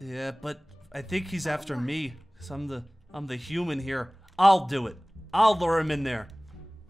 yeah, but I think he's after me. Cause I'm the I'm the human here. I'll do it. I'll lure him in there.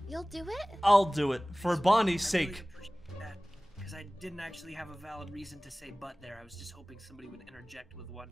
You'll do it? I'll do it for Bonnie's sake. appreciate that, because I didn't actually have a valid reason to say "but" there. I was just hoping somebody would interject with one.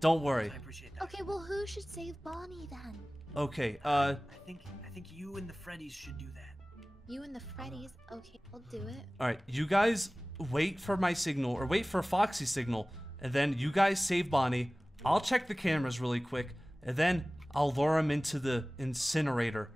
Don't worry. I appreciate that. Okay, well, who should save Bonnie then? Okay. Uh. I think I think you and the Freddies should do that. You and the Freddies. Okay, I'll do it. All right. You guys wait for my signal or wait for Foxy's signal, and then you guys save Bonnie. I'll check the cameras really quick, and then I'll lure him into the incinerator.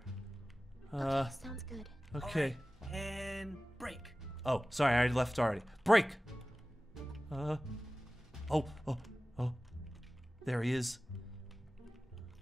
Okay, Uh. sounds good. Okay. Alright, And break. Oh, sorry, I left already. Break. Uh. Oh, oh. There he is.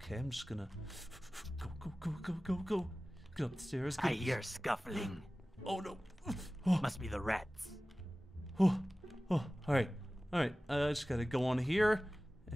Okay, I'm just gonna go, go, go, go, go, go. Get upstairs. I Get... hear scuffling. Oh no. Oh, Must be the rats. oh, oh. All right, all right. I just gotta go on here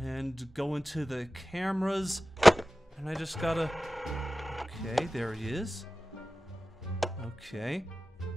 and go into the cameras, and I just gotta. Okay, there he is. Okay,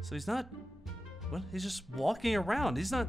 so he's not. What? He's just walking around. He's not.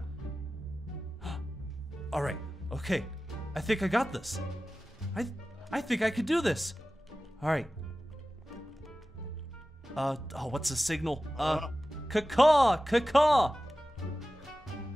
All right. Okay. I think I got this. I I think I could do this. All right. Uh oh, what's the signal? Uh caw caw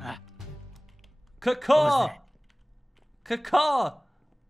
Ah, caw caw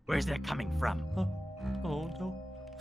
where's that coming from? Oh, oh no.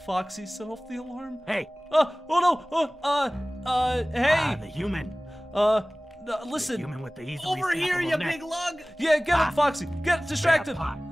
Foxy set off the alarm. Hey, Uh, oh no. Uh, uh, uh ah, hey. the human. Uh, The listen. human with the easily Over here, you neck. big lug! Yeah, get Ah. him, Foxy. Get distracted. Spare pot. Go, go.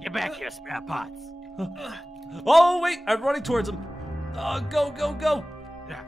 Get back here, spare pots. Oh, wait, I'm running towards him. Uh, go, go, go. Yeah.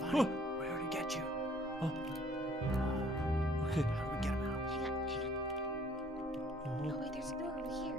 Bonnie, we're here to get you. Okay. How do we get him out? Hang on, hang on. Oh, wait, there's a door over here.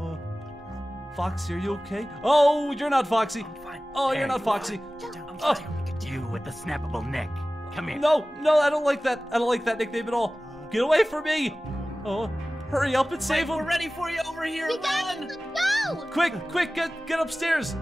Uh, Foxy, are you okay? Oh, you're not Foxy. I'm fine. Oh, you're Hey. not Foxy. I'm Oh. fine. You with the snappable neck. Come here. No, no, I don't like that. I don't like that nickname at all. Get away from me. Oh, hurry up and save Mike, we're ready for you over here. We got Run! it! Let's go! Quick, quick, get get upstairs.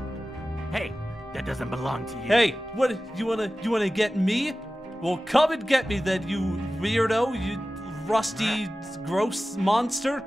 Hey, that doesn't belong to you. Hey, what you wanna you wanna get me? Well, come and get me then, you weirdo, you rusty, gross monster.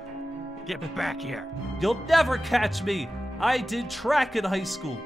Get back here. You'll never catch me. I did track in high school.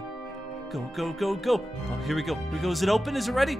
go, go, go, go. Oh, here we go. Here we go. Is it open? Is it ready?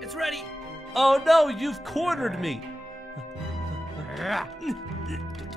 It's ready. Oh no, you've cornered me.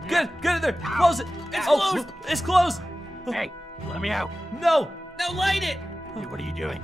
Get get in there. Close it. It's oh, closed. It's closed. Hey, let me out. No. Now light it. Hey, what are you doing?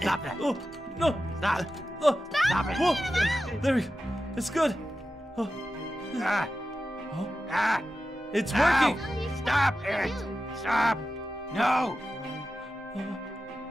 Stop that. Oh, no. Stop. Oh, Stop it. whoa. There we go. It's good. Oh, Ah, oh, ah, it's Ow. working. Stop it. Stop. No. Oh,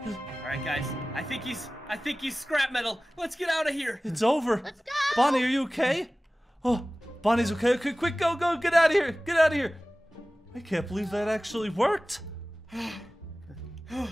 All right, guys. I think he's. I think he's scrap metal. Let's get out of here. it's over. Let's go! Bonnie, are you okay? Oh, Bonnie's okay. Okay, quick, go, go, get out of here. Get out of here. I can't believe that actually worked. oh,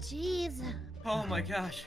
jeez. Oh my gosh.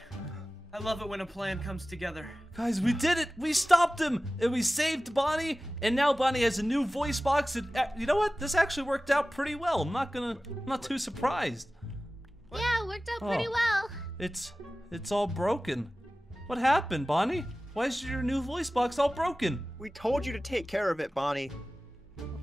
I love it when a plan comes together. Guys, we did it! We stopped him! And we saved Bonnie! And now Bonnie has a new voice box. And uh, you know what? This actually worked out pretty well. I'm not gonna. I'm not too surprised. Yeah, it worked out pretty Oh. well. It's. It's all broken. What happened, Bonnie? Why is your new voice box all broken? We told you to take care of it, Bonnie.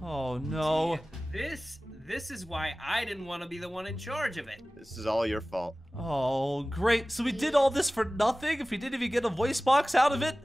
Oh no. This this is why I didn't want to be the one in charge of it. This is all your fault. Oh, great. So we did all this for nothing if we didn't even get a voice box out of it?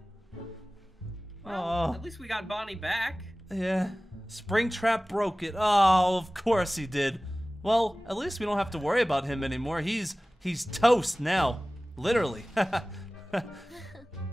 Well, Oh. at least we got Bonnie back. Yeah. Springtrap broke it. Oh, of course he did. Well, at least we don't have to worry about him anymore. He's he's toast now. Literally.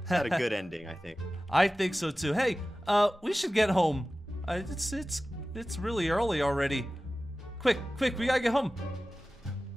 Had a good ending, I think. I think so too. Hey, uh, we should get home. Uh, it's it's it's really early already. Quick, quick, we gotta get home.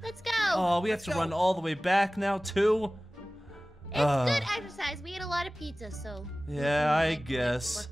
Let's go. Oh, we have to Let's go. run all the way back now too. it's uh. good exercise. We ate a lot of pizza, so. Yeah, I like, like, guess.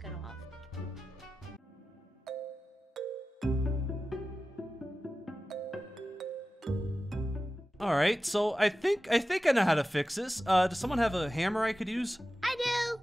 All right, so I think I think I know how to fix this. Uh, does someone have a hammer I could use? I do.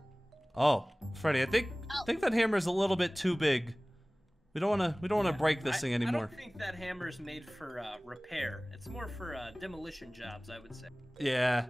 Oh, Freddy, I think I Oh. think that hammer is a little bit too big. We don't want to we don't want to break this I, thing I anymore. don't think that hammer's made for uh, repair. It's more for uh, demolition jobs, I would say. Yeah.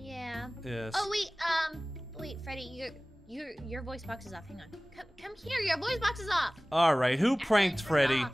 Yeah. Yes. Oh wait, um, wait, Freddy, your your your voice box is off. Hang on. Come come here. Your voice box is off. All right, who pranked Turn it Freddy?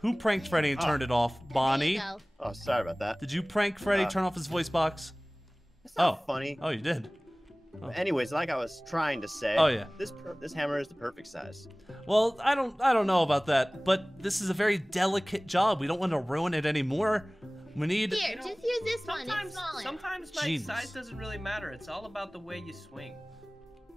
Off. Who pranked Freddy and Ah. turned it off? Bonnie. Oh, sorry about that. Did you prank Freddy? Uh, turn off his voice box. It's not Oh. funny. Oh, you did. But anyways, like I was trying to say. Oh, yeah. This per- this hammer is the perfect size. Well, I don't I don't know about that, but this is a very delicate job. We don't want to ruin it anymore. We need Here, You know, just use this one. It's Sometimes, smaller. sometimes like Genius. size doesn't really matter. It's all about the way you swing.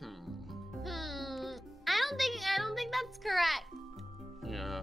Hmm. Hmm. I don't think I don't think that's correct. Yeah.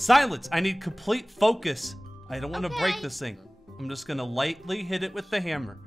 Silence. I need complete focus. I don't want to break Okay. this thing. I'm just gonna lightly hit it with the hammer.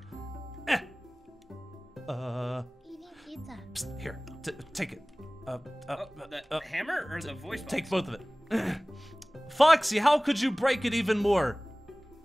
Eh. Uh, Eating pizza. psst, here, t- take it. Uh, uh, Oh, the uh, hammer or the voice box? take both of it. Foxy, how could you break it even more?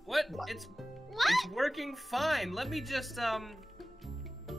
What? It's What? it's working fine. Let me just um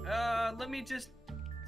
uh let me just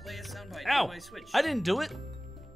play a soundbite Ow! on my switch. I didn't do it.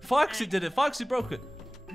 Foxy did it. Foxy broke it.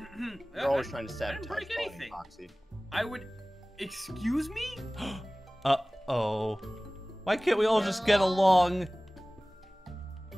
You're always trying to sabotage. I didn't sabotage break Bonnie, anything. Foxy. I would excuse me? Uh oh. Why can't we all just get along?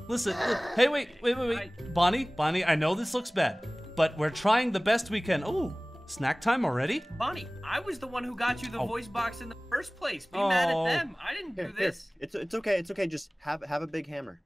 Listen, li- hey, wait, wait, wait, wait. Bonnie, Bonnie, I know this looks bad, but we're trying the best we can. Oh, snack time already? Bonnie, I was the one who got you the Oh. voice box in the first place. Be mad Oh. at them. I didn't Here, do here. this. It's it's okay. It's okay. Just have have a big hammer.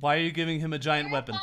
Why are you giving him a giant weapon?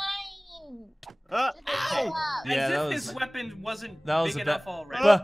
Fine. Just pick Ow! Yeah, As that if was- his weapon wasn't That was big a bad. enough already. Uh,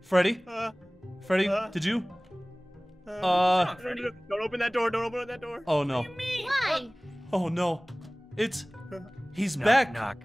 Freddy, Uh, Freddy, Uh. did you? uh, Uh, Come on, Freddy. don't, don't open that door. Don't open that door. oh no. What do you mean? Why? Oh no. It's. He's Knock, back. knock.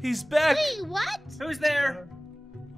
He's back. Wait, what? Who's there?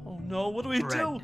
Oh no, what do we do? Fred.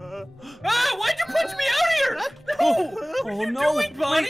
Uh, Ah, why'd you punch me out here? No! Oh, what oh, are you no. doing, Bonnie?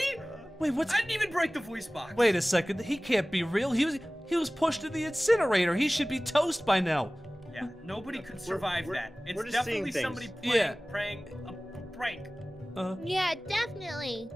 Wait, what's. I didn't even break the voice box. Wait a second. He can't be real. He was. He was pushed to the incinerator. He should be toast by now. Yeah, nobody could survive we're- that. It's we're just definitely things. somebody playing, Yeah. praying a prank. Uh. Yeah, definitely.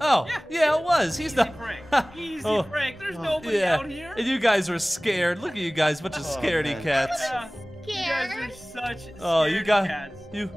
Oh. Yeah. Yeah, it was. He's Easy the. prank. Easy Oh. prank. There's Oh. nobody Yeah. out here. And you guys were scared. Look at you guys, bunch of Oh, scaredy man. cats. Yeah, you guys Scared. are such Oh, you scaredy got cats. you.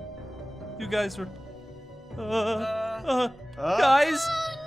You guys were. Uh. Uh, Uh. uh, Guys, Oh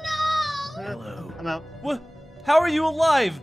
no! Hello. I'm out. what? How are you alive?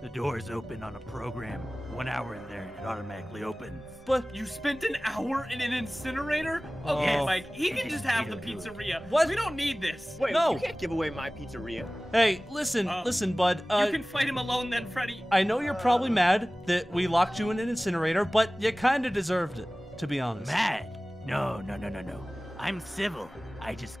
The door's open on a program. One hour in there, and it automatically opens. But you spent an hour in an incinerator? Okay, Oh. Mike, he can just have the pizzeria. What? We don't need this. Wait, No. you can't give away my pizzeria. hey, listen, Uh, listen, bud. Uh, you can fight him alone then, Freddy. I know you're probably mad that we locked you in an incinerator, but you kind of deserved it, to be honest. Mad? No, no, no, no, no. I'm civil. I just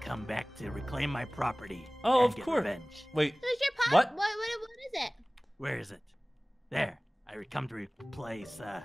come back to reclaim my property. Oh, and of get course. Revenge. Wait, Who's your pop? What? What, what? What is it? Where is it? There. I re- come to replace, uh,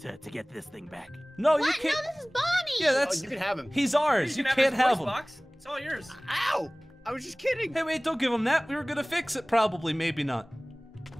to, to get this thing back. no, you can't. No, this is Bonnie. Yeah, Oh, that's. you can have him. He's ours. You can can't his have voice him. Box. It's all yours. Ow! I was just kidding. Hey, wait, don't give him that. We were gonna fix it, probably, maybe not.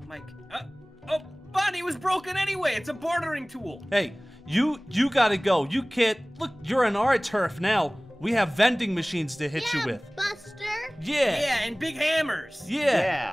Mike. Uh, oh, Bonnie was broken anyway. It's a bartering tool. Hey, you you gotta go. You can't look. You're on our turf now. We have vending machines to hit yeah, you with. Buster. Yeah. Yeah, and big hammers. Yeah. Yeah.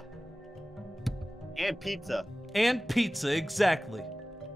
And pizza. And pizza, exactly.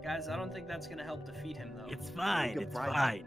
Guys, I don't think that's gonna help defeat him though. It's fine. It's bribe. fine.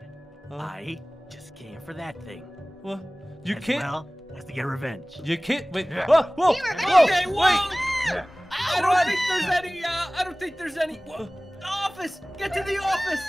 Uh, I just came for that thing. well, you As can't. Well, has to get revenge. You can't. Wait. Yeah. Whoa, whoa, We were whoa, wait. whoa! I don't think there's any. Uh, I don't think there's any. Whoa. The office. Get to the office.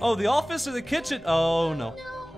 Oh, the office or the kitchen? Oh no. No.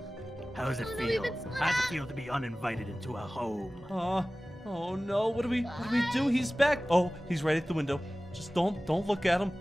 How does it no, we've feel? been How does it feel to be uninvited into a home? Uh, oh no. What do we? What do we do? He's back. Oh, he's right at the window. Just don't, don't look at him.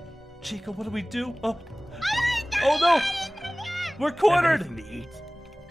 Chica, what do we do? Oh, oh, oh no. We're cornered. anything to eat?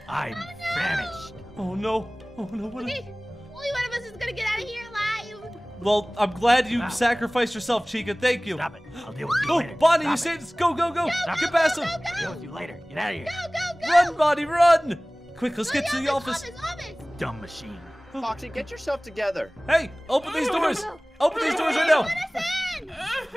I'm oh, famished. Oh no. Oh no. What? Okay, only one of us is gonna get out of here alive. Well, I'm glad you Wow. sacrificed yourself, Chica. Thank you. Stop it. I'll deal with you Oh, later. Bonnie, Stop you it. saved us. Go, go, go. Stop Get it. past him. I'll deal with you later. Get out of here. Go, go, go. Run, Bonnie, run. Quick, let's Go get to the office. Office, office. Dumb machine. Foxy, get yourself together. Hey, open these doors. Open these doors right now. Let us in.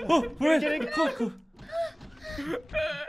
Oh, we're in. Getting- Cool, cool.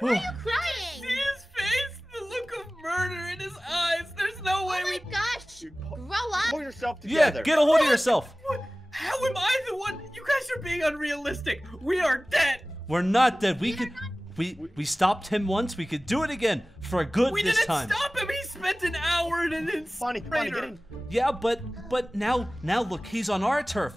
Why are you crying? See his face, the look of murder in his eyes. There's no way Oh my we. gosh. Grow up. pull yourself together. Yeah, get a hold of yourself. What? How am I the one? You guys are being unrealistic. We are dead. We're not dead. We could. We we stopped him once. We could do it again for a good We this didn't time. stop him. He spent an hour in an Bonnie, Bonnie, get in. Yeah, but but now now look, he's on our turf.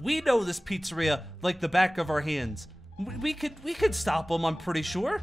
We know this pizzeria like the back of our hands. We, we could we could stop him. I'm pretty sure.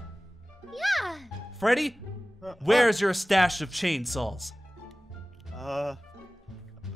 Yeah. Freddy, Uh, where's your stash of chainsaws? Uh,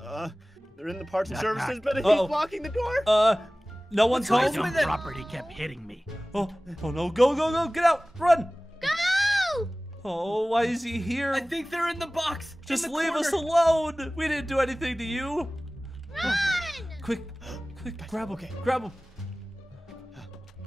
uh, they're in the parts and services, but he's Uh-oh. blocking the door. Uh, no one's wrong My home. with property kept hitting me. Oh, oh no! Go go go! Get out! Run! Go. Oh, why is he here? I think they're in the box. Just the leave us alone. We didn't do anything to you. Run. Quick, quick, grab him, okay. grab him.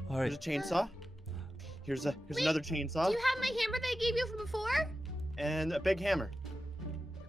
All Here's a chainsaw. Here's a here's Wait, another Do chainsaw you have my hammer that I gave you from before? and a big hammer.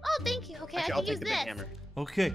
Oh, thank you. Okay, Actually, I I'll can take use the this. big hammer. Okay,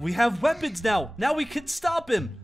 we have weapons now. Now we can stop him.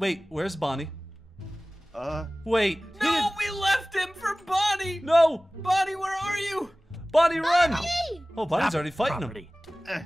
Wait, where's Bonnie? Uh, Wait, No, didn't- we left him for Bonnie. no, Bonnie, where are you? Bonnie, run! Hey. Oh, Bonnie's Stop already fighting him. property. eh.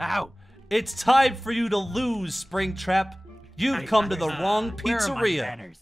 Ow. It's time for you to lose, Springtrap. You've Hey, come to the uh, wrong Where are my pizzeria.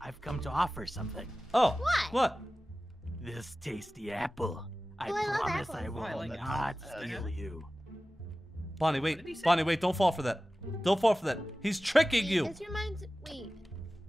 I've come to offer something. Oh, What? what? This tasty apple. I Oh, I promise I will Oh, I like not apples. Uh, steal you. Bonnie, wait. Bonnie, wait. Don't fall for that. Don't fall for that. He's tricking you. This reminds. Wait.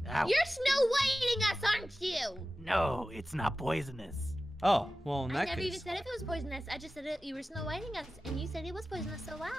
Ow. You're Snow Whiting us, aren't you? No, it's not poisonous. Oh, well, in I that never even said if it was poisonous. I just said it, you were Snow Whiting us, and you said it was poisonous. So wow.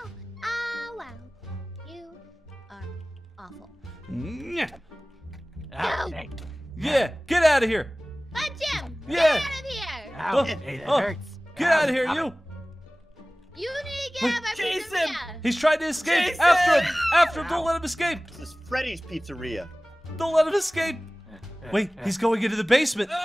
Ah, wow. You are awful. Nyeh. Ow, No. hey. Yeah, get out of here. But Jim, Yeah. get out of here. Ow, Oh, hey, that oh, hurts. Get out of here, stop you. It. You need to get Wait, out of our Jason! pizzeria. He's trying to escape. Jason! After him. After him. Don't let him escape. This is Freddy's Pizzeria. Don't let him escape. Wait, he's going into the basement. Uh,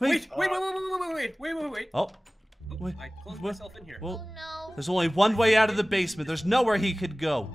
Wait. wait, wait, wait, wait, wait, wait, wait, wait, wait, wait. Oh, Oh, wait, I closed what? myself in here. well, Oh no. there's only one way out of the basement. There's nowhere he could go.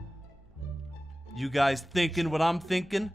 You guys thinking what I'm thinking?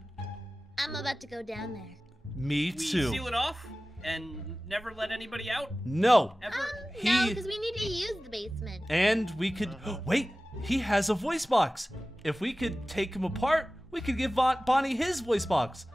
I'm about to go down there. Me we too. seal it off and never let anybody out No. ever. Um, He- no, because we need to use the basement. And we could wait. He has a voice box. If we could take him apart, we could give Bon- Bonnie his voice box.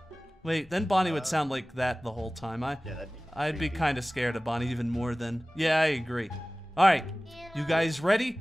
Wait, then Bonnie would sound like that the whole time. I, Yeah, that'd be I'd be kind of scared of Bonnie even more than. Yeah, I agree. All right, you guys ready?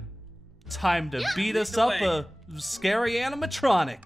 Time to beat us up way. a scary animatronic.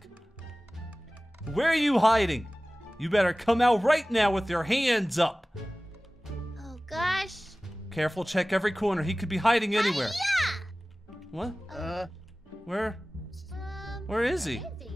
Where are you hiding? You better come out right now with your hands up. Oh gosh. Careful, check every corner. He could be hiding anywhere. Yeah. What? Uh, Where? Um, Where is he? where is he?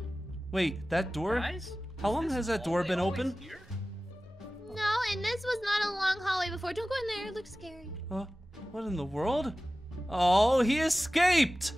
Wait, that door? Guys, How is long has that door been open? hear? No, and this was not a long hallway before. Don't go in there. It looks scary. Uh, what in the world? Oh, he escaped.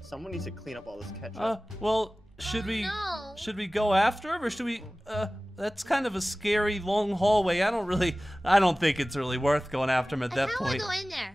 someone needs to clean up all this ketchup. Uh, well, should Oh, we No. should we go after him or should we? Uh, that's kind of a scary long hallway. I don't really, I don't think it's really worth going after him at I that kinda wanna point. go in there.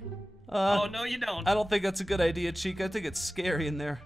Uh, oh no, you don't. I don't think that's a good idea, Chica. I think it's scary in there.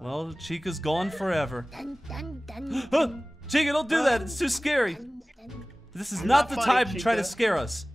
Well, Chica's gone forever. Dun dun dun. Dun, Chica, don't do that. It's too scary. dun, dun. This is not not the funny, time to try to scare us.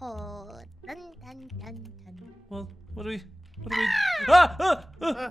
Oh, dun dun dun dun. well, what do we? What do we? Ah! ah, ah.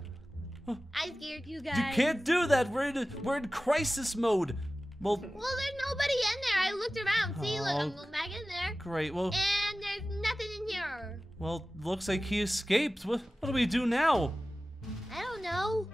I scared you guys. You can't do that. We're in we're in crisis mode. Well, Well, there's nobody in there. I looked around. See, look, Oh. I'm going back in there. great. Well, And there's nothing in here. well, looks like he escaped. What what do we do now? I don't know.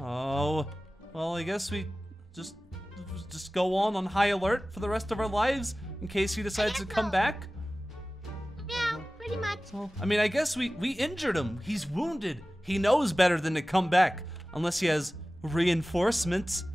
Oh, well, I guess we just just go on on high alert for the rest of our lives in case he decides to come so. back. Yeah, pretty much. Well, I mean, I guess we we injured him. He's wounded. He knows better than to come back unless he has reinforcements.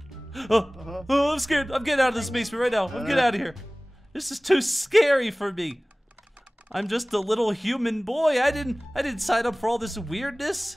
Oh, uh-huh. oh I'm scared. I'm getting out of this basement right now. I'm getting out of here. This is too scary for me. I'm just a little human boy. I didn't I didn't sign up for all this weirdness.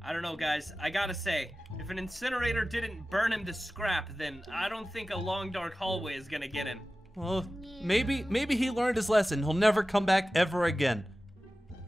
I don't know, guys. I gotta say, if an incinerator didn't burn him to scrap, then I don't think a long dark hallway is gonna get him. Well, maybe maybe he learned his lesson. He'll never come back ever again.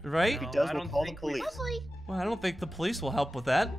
Right? If he does, we'll call the think we- police. Hopefully. Well, I don't think the police will help with that.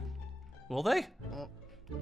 Will they? Well,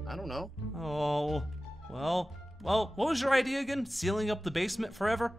I don't know. Oh, well, well, what was your idea again? Sealing up the basement forever?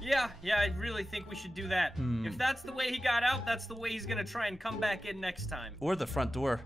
Yeah, yeah, I really think we should do that. Hmm. If that's the way he got out, that's the way he's gonna try and come back in next time. Or the front door?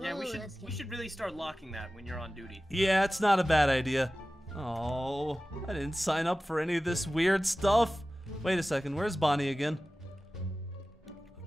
Yeah, we should we should really start locking that when you're on duty. Yeah, it's not a bad idea. Oh, I didn't sign up for any of this weird stuff. Wait a second, where's Bonnie again?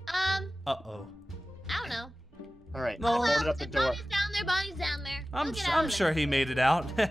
Um, Uh-oh. I don't know. All right, No. board it Well, up the door. Bonnie's down there, Bonnie's down there. I'm, We'll get su- out I'm sure there. he made it out.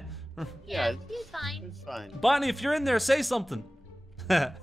Yeah, he's fine. it's fine. Bonnie, if you're in there, say something. That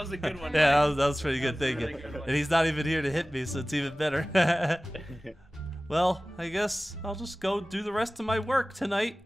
was a good one. Yeah, that was, that was pretty good That was thinking. really good and he's not even here to hit me, so it's even better. well, I guess I'll just go do the rest of my work tonight.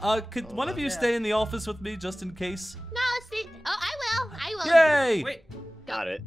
Uh, could one of you yeah. stay in the office with me just in case? no, see. Oh, I will. I will. Yay! Wait, Got it.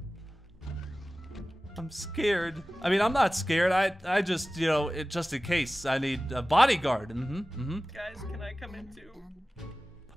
I'm scared. I mean, I'm not scared. I, I just, you know, it, just in case I need a bodyguard. Mm-hmm. Mm-hmm. guys, can I come in too?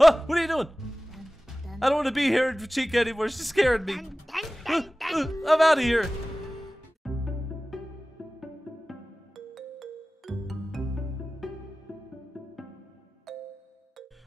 Huh, what are you doing? I don't want to be here with Chica anymore. She scared me. I'm out of here.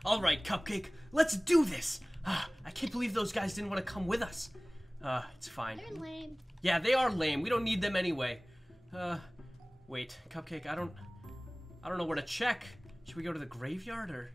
All right, Cupcake, let's do this. Ah, I can't believe those guys didn't want to come with us. Uh, it's fine. They're lame. Yeah, they are lame. We don't need them anyway. Uh, wait, Cupcake, I don't, I don't know where to check. Should we go to the graveyard or?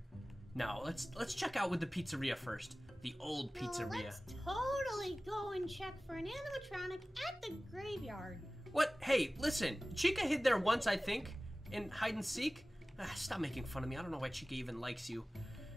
No, let's let's check out with the pizzeria first. The old pizzeria. Let's totally go and check for an animatronic at the graveyard. What? Hey, listen. Chica hid there once, I think, in hide and seek. Ah, stop making fun of me. I don't know why Chica even likes you.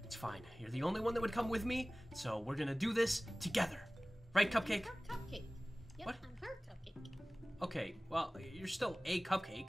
It's fine. You're the only one that would come with me, so we're gonna do this together. Right, Cupcake? Her cupcake. Yep, What? I'm her cupcake. Okay, well, you're still a cupcake.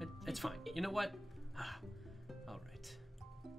It, it's fine. You know what? Ah, all right.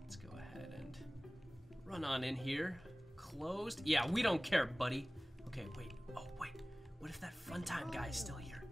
Let's go ahead and run on in here. Closed. Yeah, we don't care, buddy. Okay, wait. Oh, wait. What if that Funtime guy's still here?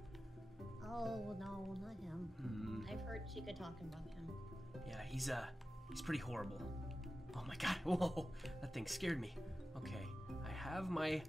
Oh no, not him. Hmm. I've heard Chica talking about him. Yeah, he's uh, he's pretty horrible. Oh my god! Whoa, that thing scared me. Okay, I have my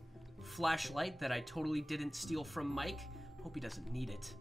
flashlight that I totally didn't steal from Mike. Hope he doesn't need it.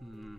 Hmm.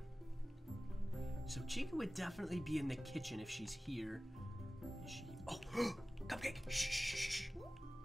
So Chica would definitely be in the kitchen if she's here. Is she? Oh, cupcake! Shh, shh, shh, shh.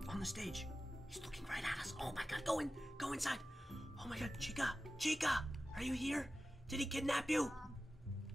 On the stage. He's looking right at us. Oh my god! Go in. Go inside. Oh my god, Chica! Chica! Are you here? Did he kidnap you?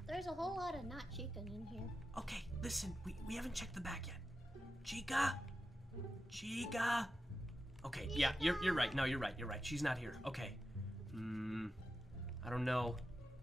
There's a whole lot of not Chica in here. Okay, listen, we, we haven't checked the back yet. Chica? Chica? Okay, yeah, you're, you're right. No, you're right. You're right. She's not here. Okay. Hmm. I don't know.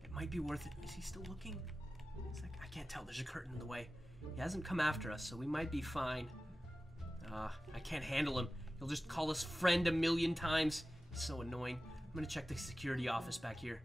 It might be worth it. Is he still looking? It's like, I can't tell. There's a curtain in the way. He hasn't come after us, so we might be fine. Uh, I can't handle him. He'll just call us friend a million times. It's so annoying. I'm gonna check the security office back here.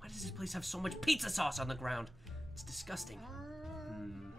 Why does this place have so much pizza sauce on the ground? It's disgusting. Um, Hmm.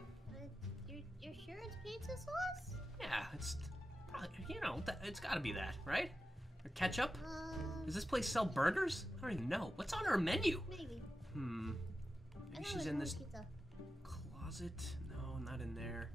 you're, you're sure it's pizza sauce? Yeah, it's you know, it's got to be that, right? Or ketchup? Um, Does this place sell burgers? I don't even know. What's on our menu? maybe. Hmm. Maybe she's in this Pizza. closet. No, not in there.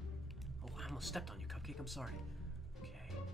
Oh, I almost stepped on you, Cupcake. I'm sorry. Okay.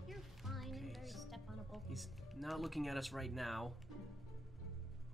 You're fine. Okay, I'm very step on a. He's not looking at us right now.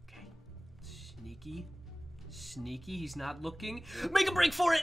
Okay. Sneaky. Sneaky. He's not looking. Make a break for it!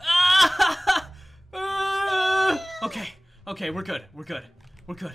Ah! Ah! Okay. Okay, we're good. We're good. We're good.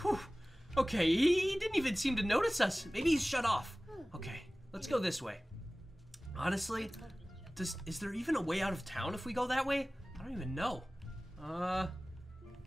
Whew. Okay, he didn't even seem to notice us. Maybe he's shut off. Okay, let's go this way. Honestly, does is there even a way out of town if we go that way? I don't even know. Uh,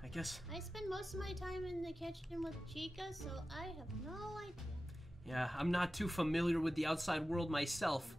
I guess. I spend most of my time in the kitchen with Chica, so I have no idea. Yeah, I'm not too familiar with the outside world myself.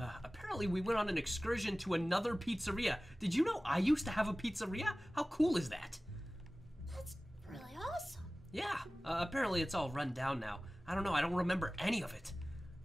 Uh, apparently, we went on an excursion to another pizzeria. Did you know I used to have a pizzeria? How cool is that? That's really awesome. Yeah, uh, apparently it's all run down now. I don't know, I don't remember any of it.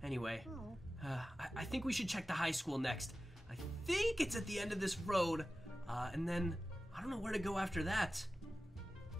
Anyway, Oh. uh, I, I think we should check the high school next. I think it's at the end of this road, uh, and then I don't know where to go after that.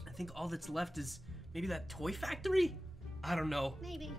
I think all that's left is maybe that toy factory? I don't know. Maybe.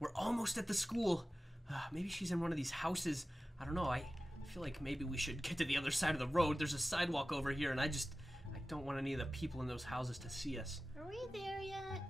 We're almost at the school. Uh, maybe she's in one of these houses. I don't know. I feel like maybe we should get to the other side of the road. There's a sidewalk over here, and I just I don't want any of the people in those houses to see us. Are we there yet?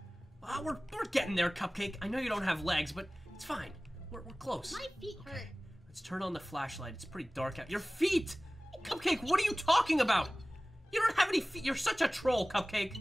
Ah, we're we're getting there, Cupcake. I know you don't have legs, but it's fine. We're we're close. My feet hurt. Let's turn on the flashlight. It's pretty dark out. Your feet, Cupcake. What are you talking about? You don't have any feet. You're such a troll, Cupcake.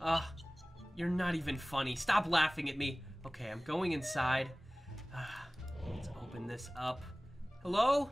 Uh, you're not even funny. Stop laughing at me. Okay, I'm going inside. Uh, let's open this up. Hello?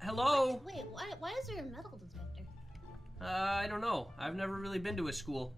Hello? Wait, why, why is there a metal detector? Uh, I don't know. I've never really been to a school.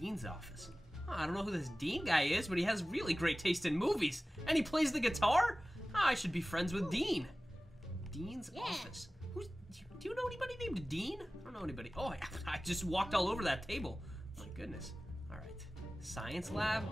Dean's office. Huh, I don't know who this Dean guy is, but he has really great taste in movies. And he plays the guitar? Ah, I should be friends with Dean. Dean's Yeah. office. Who's, do you know anybody named Dean? I don't know anybody. Oh, I, I just walked all over that table. My goodness. Science lab?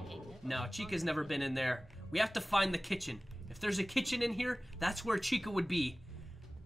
No, Chica's never been in there. We have to find the kitchen. If there's a kitchen in here, that's where Chica would be.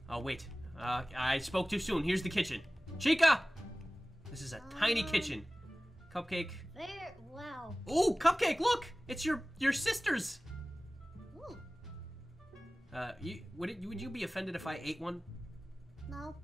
Oh, wait. Uh, I spoke too soon. Here's the kitchen. Chica! This is a tiny Um. kitchen. Cupcake. There. Wow. Ooh, Cupcake, look! It's your your sister's. Ooh, Uh, you, would, it, would you be offended if I ate one? no.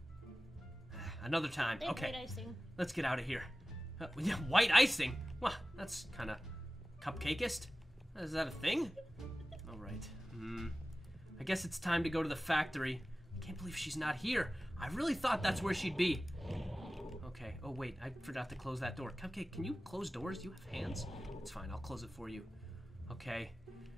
Another time. They're Okay, let's get out of here. Uh, yeah, white icing? Well, that's kind of cupcakeist. Is that a thing? All right. Hmm. I guess it's time to go to the factory. I can't believe she's not here. I really thought that's where she'd be. Okay. Oh wait, I forgot to close that door. Cupcake, can you close doors? You have hands? It's fine. I'll close it for you. Okay.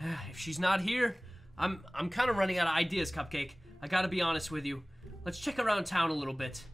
If she's not here, I'm I'm kind of running out of ideas, Cupcake. I gotta be honest with you. Let's check around town a little bit.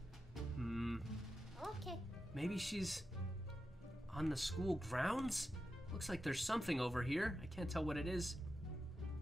Hmm. Okay. Maybe she's on the school grounds? Looks like there's something over here. I can't tell what it is.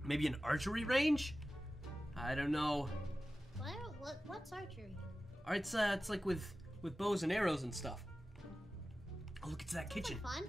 Maybe an archery range? I don't know. What, what, what's archery? It's uh, it's like with with bows and arrows and stuff. Oh, look, it's that kitchen. fun.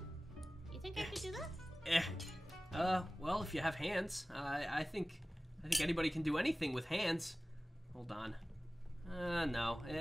You think I could do that? Eh. Uh, well, if you have hands, I I think I think anybody can do anything with hands. Hold on. Uh, no, Eh,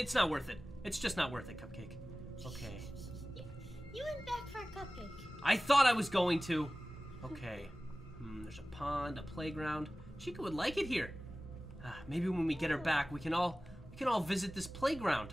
it's not worth it. It's just not worth it, Cupcake. Okay. You went back for a cupcake. I thought I was going to. Okay. Hmm, there's a pond, a playground. Chica would like it here. Ah, maybe when we get her back, we can all we can all visit this playground.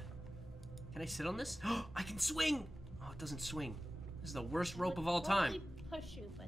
Can I sit on this? Oh, I can swing. Oh, it doesn't swing. This is the worst rope of all time. Push you, but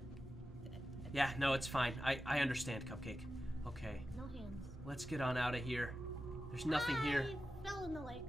Yeah, no, it's fine. I I understand, Cupcake. Okay, no hands. let's get on out of here. There's nothing here. Fell in the lake.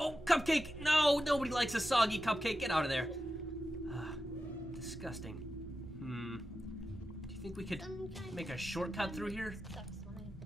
Oh, Cupcake! No, nobody likes a soggy cupcake. Get out of there. Disgusting. Hmm. Do you think we could make a shortcut through here? I-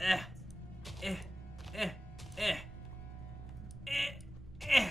Eh, eh, eh, eh, eh, eh,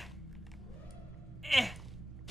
eh,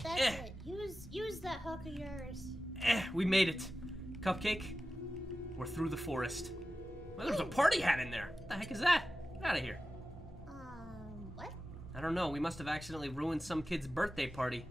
That's Eh. it. Use use that hook of yours. eh. We made it. Cupcake, we're through the forest. Well, there's a party hat in there. What the heck is that? Get out of here. Um, what? I don't know. We must have accidentally ruined some kid's birthday party.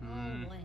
Hmm. Oh boy.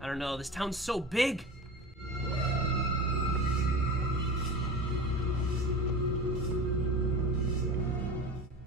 I don't know. This town's so big.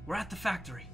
We're at the factory.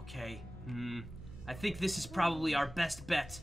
Okay. Hmm. I think this is probably our best bet,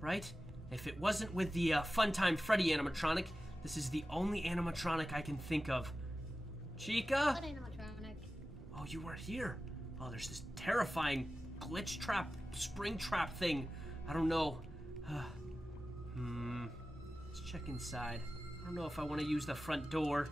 right? If it wasn't with the uh, Funtime Freddy animatronic, this is the only animatronic I can think of. Chica? What animatronic? Oh, you weren't here. Oh, there's this terrifying glitch trap, Springtrap thing. I don't know. hmm. Let's check inside. I don't know if I want to use the front door.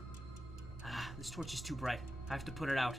Ah, this torch is too bright. I have to put it out.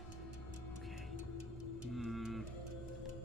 Okay. Hmm.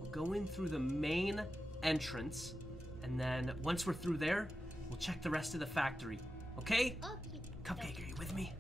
We'll go in through the main entrance, and then once we're through there, we'll check the rest of the factory. Okay? Okay. Cupcake, are you with me?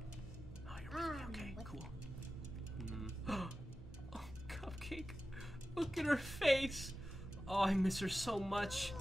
Oh, you're with me. Um, Okay, with cool. Hmm. Oh, Cupcake. Look at her face. Oh, I miss her so much.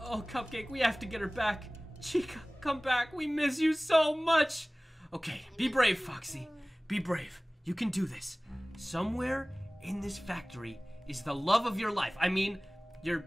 Oh, Cupcake, we have to get her back. Chica, come back. We miss you so much. Okay, be brave, Foxy. Be brave. You can do this. Somewhere in this factory is the love of your life. I mean, your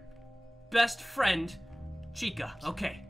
best friend, Chica. Okay.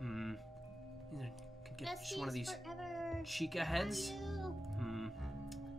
Hmm. Can get just one of these forever. Chica heads. Hmm.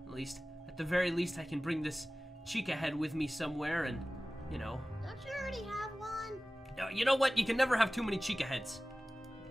At least, at the very least, I can bring this Chica head with me somewhere and, you know. Don't you already have one? You know what? You can never have too many Chica heads.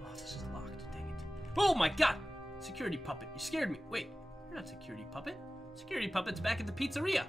Oh, this is locked. Dang it. Oh my god! Security puppet. You scared me. Wait, you're not security puppet. Security puppet's back at the pizzeria.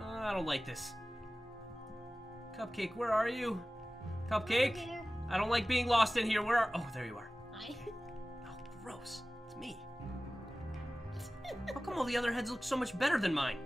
Uh, I don't like this. Cupcake, where are you? Cupcake? I don't like being lost in here. Where are. Oh, there you are. I. Oh, gross. It's me. How come all the other heads look so much better than mine?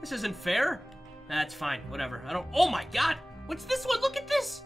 This isn't fair. That's fine. Whatever. I don't. Oh my god! What's this one? Look at this!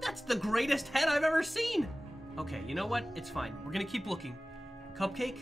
That's the greatest head I've ever seen! Okay, you know what? It's fine. We're gonna keep looking. Cupcake?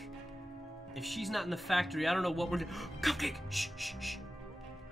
If she's not in the factory, I don't know what we're doing. Cupcake! Shh, shh, shh.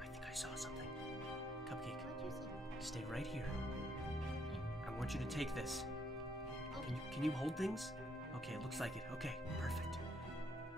I think I saw something. Cupcake, What'd you say? stay right here. I want you to take this. Oh. Can you, can you hold things? Okay, it looks like it. Okay, perfect.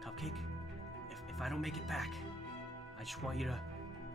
Cupcake, if, if I don't make it back, I just want you to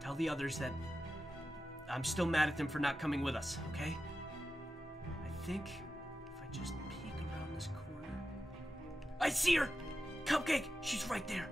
tell the others that I'm still mad at them for not coming with us, okay? I think if I just peek around this corner. I see her! Cupcake! She's right there.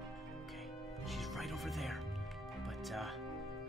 Okay, she's right over there. But uh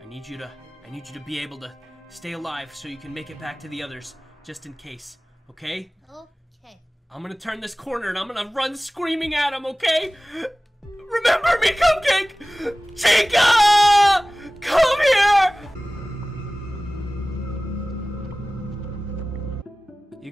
I need you to I need you to be able to stay alive so you can make it back to the others, just in case. Okay? Okay. I'm gonna turn this corner and I'm gonna run screaming at him, okay? Remember me, Cupcake! Chica! Come here!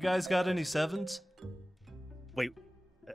Guys got any sevens? Wait,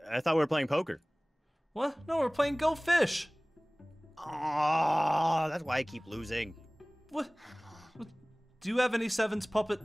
I thought we were playing poker. What? No, we're playing Go Fish. Oh, that's why I keep losing. What? what? Do you have any sevens, puppet?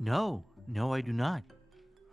No, no, I do not.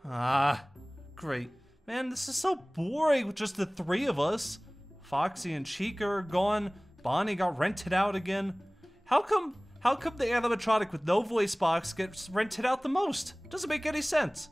Ah, great. Man, this is so boring with just the three of us. Foxy and Chica are gone. Bonnie got rented out again. How come how come the animatronic with no voice box gets rented out the most? Doesn't make any sense.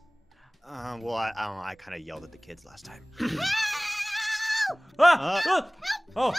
Uh, well, I, I don't know. I kind of yelled at the kids last time. Ah! Uh, ah! oh,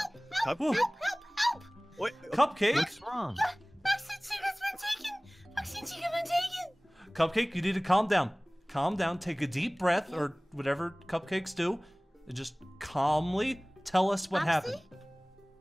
Cup- Ooh, Help! Help! Wait, cupcake. What's wrong? Vaccine Chica's been taken! Vaccine Chica been taken! Cupcake, you need to calm down. Calm down. Take a deep breath, or whatever cupcakes do, and just calmly tell us what Foxy? happened.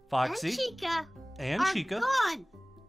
Foxy And Chica and are Chica. gone!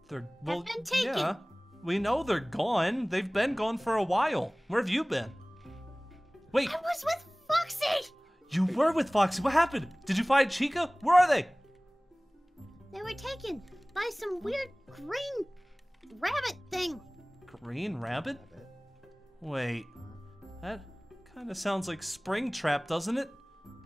They're well, been taken. yeah. We know they're gone. They've been gone for a while. Where have you been? Wait, I was with Foxy! you were with Foxy. What happened? Did you find Chica? Where are they? They were taken by some weird green rabbit thing. Green Rabbit? Wait, that kind of sounds like Springtrap, doesn't it?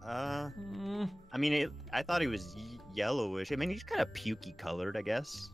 Uh, Mm, I mean, it, I thought he was y- yellowish. I mean, he's kind of pukey colored, I guess.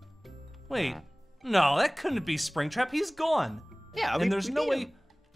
Wait, mm. no, that couldn't be Springtrap. He's gone. Yeah, we- and there's we no way. him.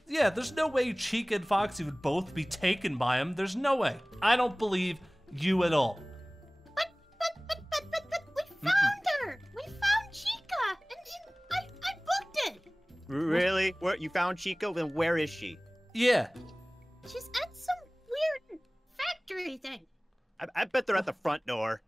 Yeah, there's no way Chica and Foxy would both be taken by him. There's no way. I don't believe you at all. But, but, but, but, but, but, we found her! We found Chica! And, and I, I booked it! Really? Where you found Chico? Then where is she? Yeah. She's at some weird factory thing. I, I bet they're at the front door.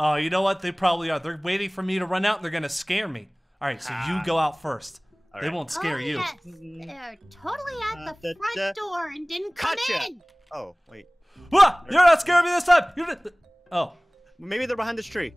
Oh, you know what? They probably are. They're waiting for me to run out. And they're gonna scare me. All right, so you Ah. go out first. All They right. won't scare oh, you. Yes, they're totally at Uh, the da- front da- door and didn't come Gotcha. in. Oh, wait. Ah, you're not scaring me this time. You're not. Oh. Maybe they're behind this tree.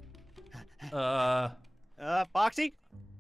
Uh. Uh, Foxy?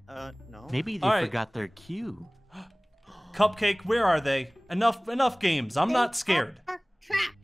Uh, no. Maybe they All right. forgot their cue. Cupcake, where are they? Enough, enough games. I'm not scared. Are trapped.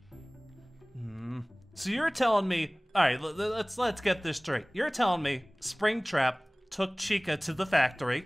Hmm. So you're telling me? All right, l- l- let's let's get this straight. You're telling me Springtrap took Chica to the factory,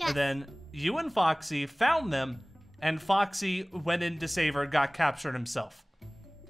Yes. and then you and Foxy found them and Foxy went in to save her and got captured himself.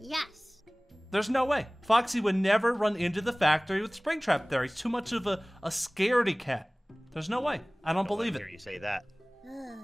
Yes. There's no way. Foxy would never run into the factory with Springtrap there. He's too much of a, a scaredy cat. There's no way. I don't believe Hear it. you say that.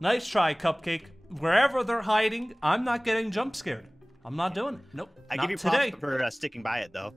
Nice try, Cupcake. Wherever they're hiding, I'm not getting jump scared. I'm not doing it. Nope. I not give you props today. for uh, sticking by it, though.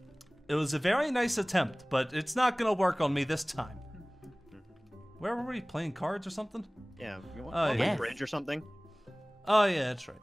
It was a very nice attempt, but it's not gonna work on me this time. Where were we playing cards or something? Yeah. Want, Oh, want yeah. bridge or something? Oh yeah, that's right.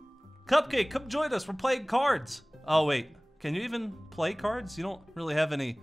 Cupcake, come join us. We're playing cards. Oh wait, can you even play cards? You don't really have any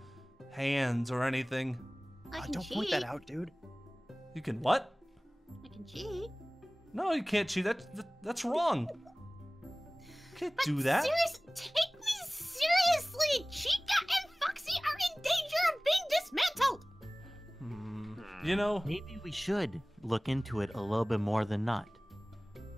hands or anything. I Uh, can don't cheat. point that out, dude. You can what? I can cheat. No, you can't cheat. That's that, that's wrong. You can't But do that. Serious, take me seriously. Chica and Foxy are in danger of being dismantled. Hmm. You know, Maybe we should look into it a little bit more than not.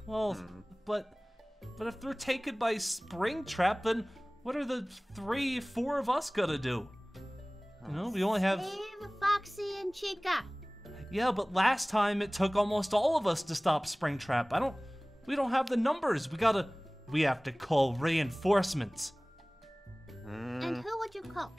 well, Hmm. but but if they're taken by Springtrap, then what are the three, four of us gonna do? You know, we only have. Save Foxy and Chica. Yeah, but last time it took almost all of us to stop Springtrap. I don't. We don't have the numbers. We gotta. We have to call reinforcements. Mm, And who would you call?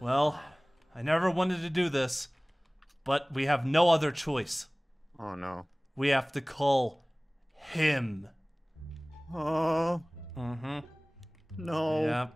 Well, I never wanted to do this, but we have no other choice. Oh, no. We have to call him. Oh, Mm-hmm. no. Yeah.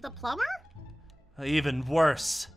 The plumber? Even worse,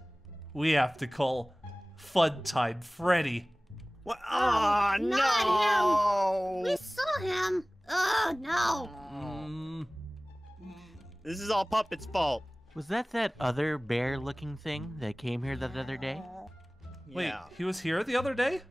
we have to call Funtime Freddy. What? Oh, Oh, no. not We saw him. Oh no. Mm, This is all Puppet's fault. Was that that other bear-looking thing that came here the other day? wait, Yeah. he was here the other day?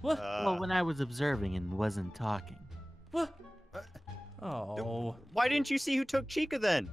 What? Uh, well, when I was observing and wasn't talking. what? Oh. why didn't you see who took Chica then?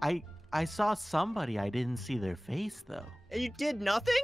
I I saw somebody. I didn't see their face though. And you did nothing?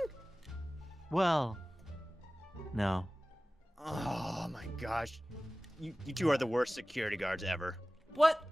Well, no. Oh my gosh. You, you two are the worst security guards ever. What?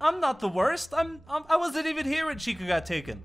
I'm not the worst. I'm, I'm I wasn't even here when Chica got taken.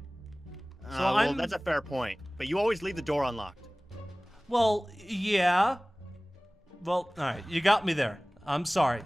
So Uh, well, I'm- that's a fair point. But you always leave the door unlocked. Well, yeah. Well, all right, you got me there. I'm sorry.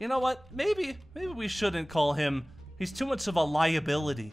You know what? Maybe maybe we shouldn't call him. He's too much of a liability.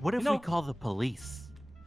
What if know- we call the police?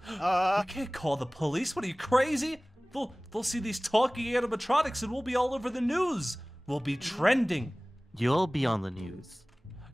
Uh, We can't call the police. What are you crazy? They'll they'll see these talking animatronics and we'll be all over the news. We'll be trending. You'll be on the news.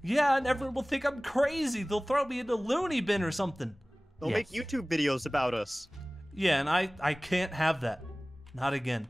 Yeah, and everyone will think I'm crazy. They'll throw me in the loony bin or something. they'll Yes. make YouTube videos about us. Yeah, and I I can't have that. Not again.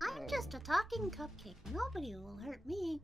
I'm just a talking cupcake. Nobody will hurt me.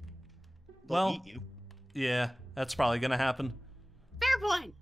They'll Well- eat you. Yeah, that's probably gonna happen. Fair point.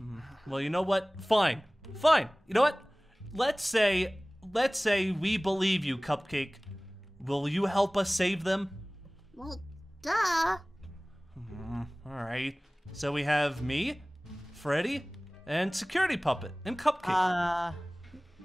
Mm. Well, you know what? Fine. Fine. You know what? Let's say let's say we believe you, Cupcake. Will you help us save them? Well, duh. Mm, all right. So we have me, Freddy, and Security Puppet and Cupcake. Uh,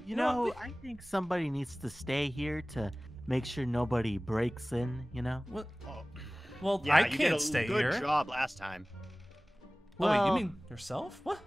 you No, know, we- I think somebody needs to stay here to make sure nobody breaks in. You know. What? Oh, Well, yeah, I you did can't a stay good here. job last time. Oh, wait, you mean yourself? What?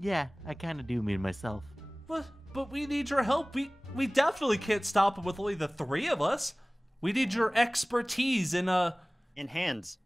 Yeah, I kind of do mean myself. What? But we need your help. We we definitely can't stop it with only the three of us. We need your expertise in uh In hands.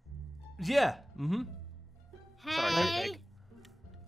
yeah. Mm-hmm. Sorry, Hey.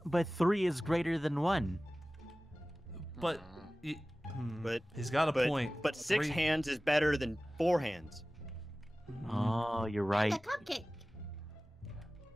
But three is greater than one. But y- hmm, But- he's got a But, point. but six Three- hands is better than four hands. Mhm. Oh, you're right. The cupcake.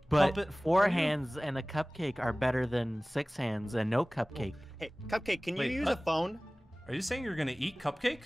But Puppet, four hands and a cupcake are better than six hands and no cupcake. Hey, Cupcake, can you Wait, use what? a phone? Are you saying you're gonna eat Cupcake?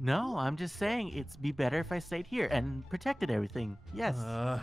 No, I'm just saying it'd be better if I stayed here and protected everything. Yes. Uh,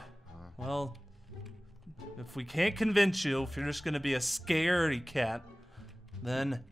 well, if we can't convince you, if you're just gonna be a scaredy cat, then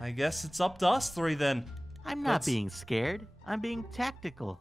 I guess it's up to us three then. I'm not let's- being scared. I'm being tactical.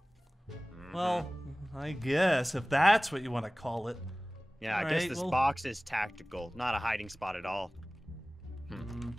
Well, I guess if that's what you want to call it. Yeah, I guess Alright, this well- box is tactical, not a hiding spot at all. Mm,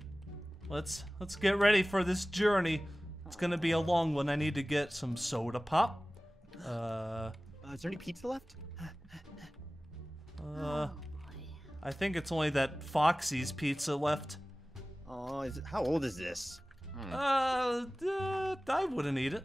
let's let's get ready for this journey. It's gonna be a long one. I need to get some soda pop. Uh, Uh, is there any pizza left? uh, I think it's only that Foxy's pizza left. Oh, is it, how old is this? Hmm. Uh, uh, I wouldn't eat it.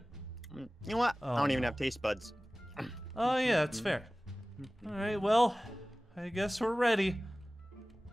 Mm, You know what? I don't even Oh. have taste buds. Oh yeah, that's fair. All right, well, I guess we're ready.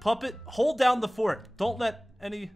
Puppet, hold down the fort. Don't let any.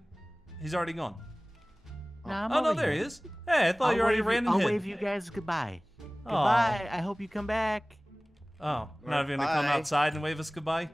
He's already gone. No, I'm oh no, there here. he is. Hey, I thought I'll you already wave ran I'll and hid. wave you guys goodbye. Aw. Goodbye. I hope you come back. Oh, not even gonna come outside and wave us goodbye.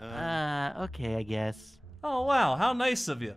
Uh, Uh, okay, I guess. Oh wow, how nice of you.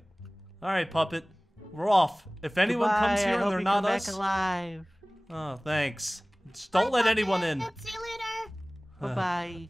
All right, puppet, we're off. If anyone Goodbye, comes I here and they're you not come us, back alive. oh thanks. Just don't let anyone in. See you later. Bye bye.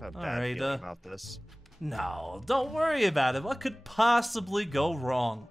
I have a all bad right, feeling uh, about this. No, don't worry about it. What could possibly go wrong?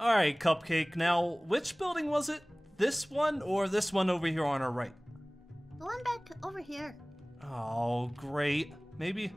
All right, Cupcake. Now, which building was it? This one or this one over here on our right? The one back over here. Oh, great. Maybe,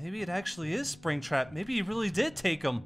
maybe it actually is Springtrap. Maybe he really did take him.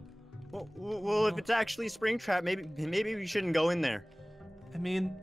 Well, well, well, if it's actually Springtrap, maybe maybe we shouldn't go in there. I mean,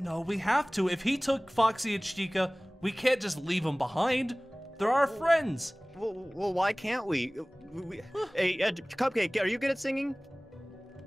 no, we have to. If he took Foxy and Chica, we can't just leave them behind. They're our friends. Well, well why can't we? we, we hey, uh, Cupcake, are you good at singing?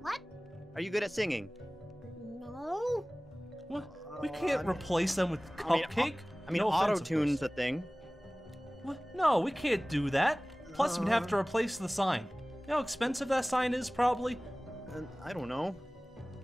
What? Are you good at singing? No. What? We Uh, can't I mean- replace them with I mean, Cupcake. I mean, No auto-tune's a thing. What? No, we can't do that. Plus, we'd have Uh. to replace the sign. You know how expensive that sign is, probably? Uh, I don't know.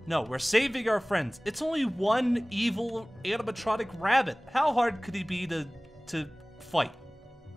No, we're saving our friends. It's only one evil animatronic rabbit. How hard could he be to to fight?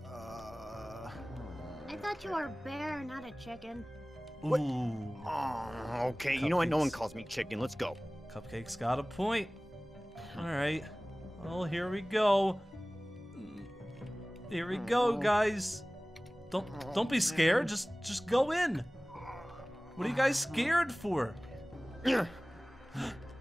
Uh, I thought you were a bear, not a chicken. What? Ooh. oh, okay. You know what? No one calls me chicken. Let's go. Cupcake's got a point. All right. Well, here we go. Here we go, Oh. guys. Don't don't be scared. Just just go in. What are you guys scared for?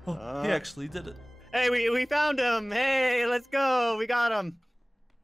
Oh, he Uh. actually did it. Hey, we we found him. Hey, let's go. We got him.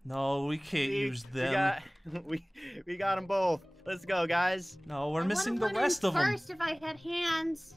No, we can't We- use them. We got we we got them both. Let's go, guys. No, we're I missing would've the went in rest of them. First, if I had hands.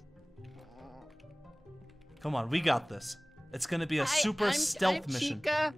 Come on, we got this. It's gonna be a super I'm- stealth I'm mission. Chica.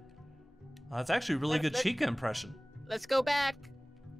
Uh, that's actually a really Let- good let- Chica impression. Let's go back.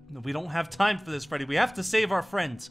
No, We don't have time for this, Freddy. We have to save our friends.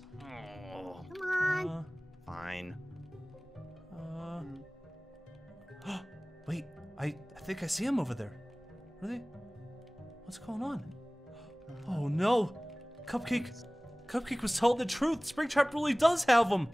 Oh, Come on. Uh, fine. Wait, I, I think I see him over there. Really? What's going on? Oh no! Cupcake, Cupcake was telling the truth. Springtrap really does have him.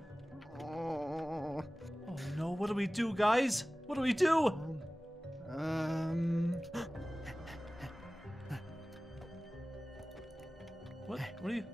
Oh, Oh no! What do we do, guys? What do we do? um. What? What are you?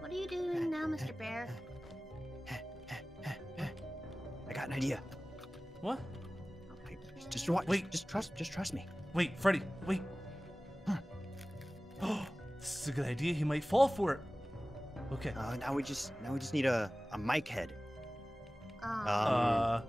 What are you doing now, Mr. Bear? I got an idea. What? Hey, Just watch. Wait. Just trust. Just trust me. Wait, Freddy, wait. Oh, this is a good idea. He might fall for it. Okay. Uh, now we just now we just need a a mic head. Um, Uh,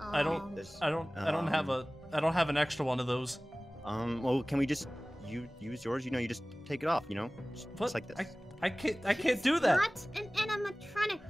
I don't. um, I don't. I don't have a. I don't have an extra one of those. Um. Well, can we just you use yours? You know, you just take it off. You know, just, just like this. I, I can't. I can't it's do that. Not an animatronic.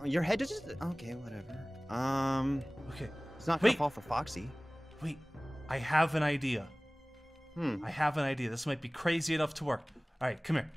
Oh, your head is just okay. Whatever. Um. Okay. It's not gonna Wait. fall for Foxy. Wait. I have an idea. Hmm. I have an idea. This might be crazy enough to work. All right, come here.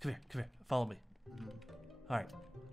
Come here. Come here. Follow me. All right.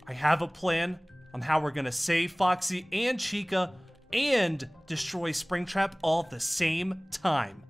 I have a plan on how we're gonna save Foxy and Chica and destroy Springtrap all at the same time.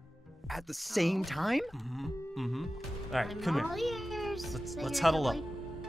At the same time? Mm-hmm. Mm-hmm. All right, I'm come here. ears. Let's- let's your huddle up.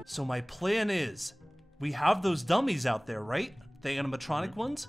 So my plan is, we have those dummies out there, right? The animatronic ones.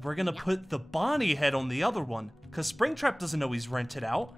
Yep. We're gonna Yep. put the Bonnie head on the other one, cause Springtrap doesn't know he's rented out.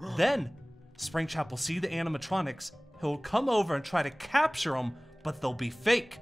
then, Springtrap will see the animatronics. He'll come over and try to capture them, but they'll be fake.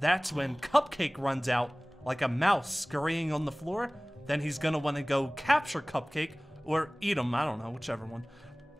That's when Cupcake runs out like a mouse scurrying on the floor. Then he's gonna want to go capture Cupcake or eat him. I don't know, whichever one.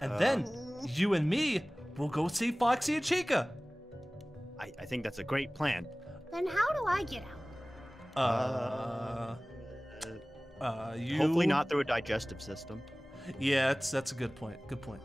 And then you and me will go see Foxy and Chica. I, I think that's a great plan. Then how do I get out? Uh, uh, you. Hopefully not through a digestive system. Yeah, that's that's a good point. Good point.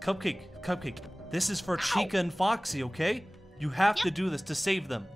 Cupcake, Cupcake. This is for Chica and Foxy, okay? You have to do this to save them,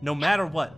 no matter what.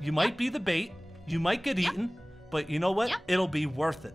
You might be the bait, you might get eaten, but you know what? Yep. It'll be worth it.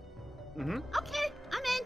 Mm-hmm. Okay, I'm in.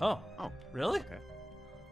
Oh, Oh, really? okay.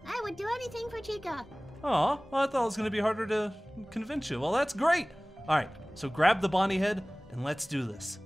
I would do anything for Chica. Oh, well, I thought it was gonna be harder to convince you. Well, that's great. All right, so grab the Bonnie head and let's do this.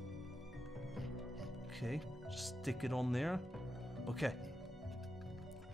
Okay, just stick it on there. Okay.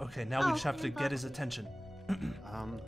Okay, now we Oh, just have to thank get his attention. Um,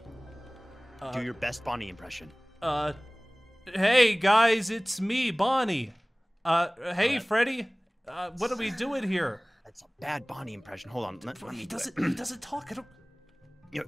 Uh, do your best Bonnie impression. Uh, hey guys, it's me, Bonnie. Uh, hey Freddy. Uh, what are we doing here? That's a bad Bonnie impression. Hold on. Let, let He doesn't. He doesn't talk. I don't. You know,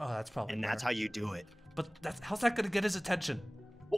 Oh, that's probably. and that's how you do it. But that's how's that gonna get his attention?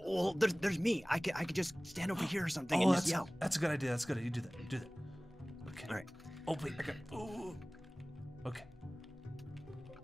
Well, well there's, there's me. I could, I could just stand over here or something Oh, and that's just yell. that's a good idea. That's good. You do that. You do that. Okay. All right. Oh wait, I got. Ooh. Okay.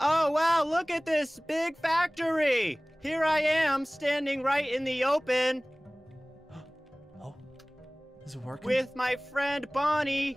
Oh wow! Look at this big factory. Here I am, standing right in the open Oh, is it working? with my friend Bonnie.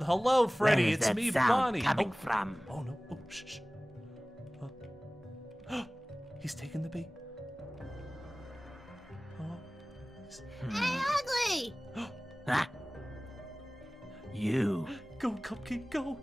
Hello, Freddy. Where is It's that me, sound Bonnie. coming Oh, from? oh no. Oh shh. shh. Oh. He's taking the bait. He's- Hey, ugly! Huh? You. Go, Cupcake, go.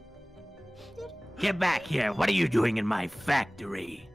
Get back here. What are you doing in my factory?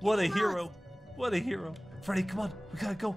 What a hero. What a hero. Freddy, come on. We gotta go.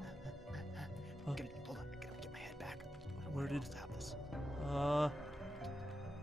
Get- hold on, I gotta get my head back. Where did- Almost have this. Uh.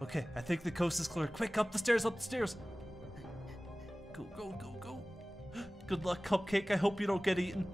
Okay, I think the coast is clear. Quick, up the stairs, up the stairs. Go, go, go, go. Good luck, Cupcake. I hope you don't get eaten.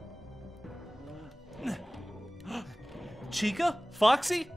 Chica? Foxy?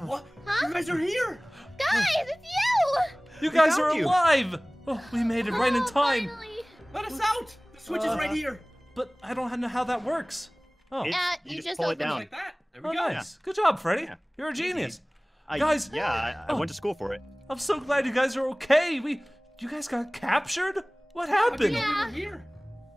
What? Huh? You guys are here! Guys, it's you! You guys are you. alive! Oh, we made it right in Oh, time. finally. Let us out! The switch is right Uh, here. But I don't know how that works. Oh, It- Uh, you you just just pull it down. Like that. There we oh go. nice. Good job, Freddy. Yeah. You're a genius. I, Guys- Yeah, I, I Oh. went to school for it. I'm so glad you guys are okay. We, you guys got captured? What happened? Yeah. we were here?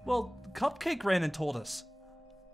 Well, Cupcake ran and told us.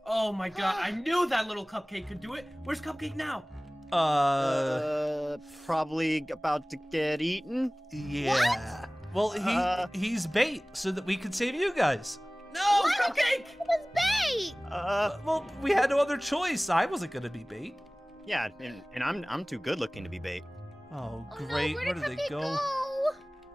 Oh my god, I knew that little cupcake could do it. Where's Cupcake now? Uh, Uh, probably about to get eaten. yeah. What? Well, he Uh. he's bait so that we could save you guys. No, Cupcake! It was bait! Uh, Well, we had no other choice. I wasn't gonna be bait. yeah, and, and I'm I'm too good looking to be bait. Oh, Oh great. no, where Where did did they Cupcake go? go?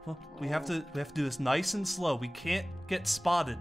Well, we have to we have to do this nice and slow. We can't get spotted.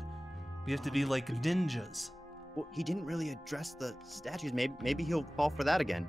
We have to be like ninjas. Well, he didn't really address the statues. Maybe maybe he'll fall for that again.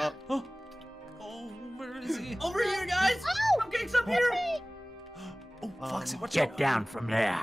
Uh, Oh, oh, where is he? Over here, guys! Oh! Cupcake's up here! Oh, Foxy, Um, watch Get out. down from there.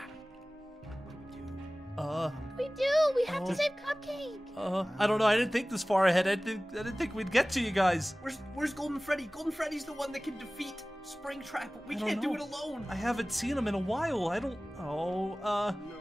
Uh, We do! We have Oh. to save Cupcake! uh, I don't know. I didn't think this far ahead. I didn't. I didn't think we'd get to you guys. Where's Where's Golden Freddy? Golden Freddy's the one that can defeat Springtrap. We I don't can't do it alone. I haven't seen him in a while. I don't. Oh, uh. No.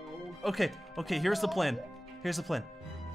Okay, okay. Here's the plan. Here's the plan.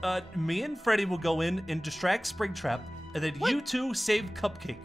Uh, me and Freddy will go in and distract Springtrap, and then you two save Cupcake.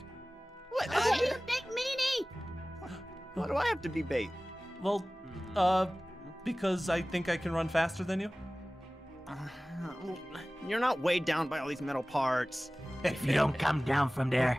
what? Okay, you big meanie! Why do I have to be bait? Well, uh, because I think I can run faster than you. Uh, you're not weighed down by all these metal parts. If you don't come down from there,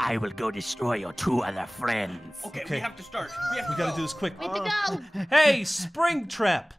I will go destroy your two other friends. Okay, Okay. we have to start. We have We to gotta go. do this quick. We have to go! Hey, Springtrap!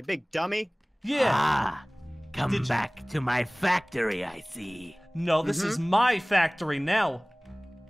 You big dummy. Yeah. Ah, come Did you- back to my factory, I see. No, this is my factory now.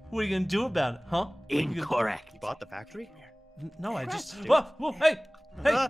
What are you gonna do about it, huh? What are you gonna- Incorrect. You bought the factory? No, I just. Dude. Whoa, whoa, hey, hey! Uh,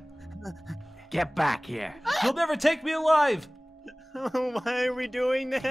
Get back here. You'll never take me alive. why are we doing this?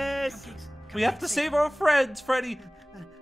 Cupcakes. We have to save- save our friends, Freddy.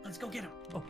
Let's go get him. Oh,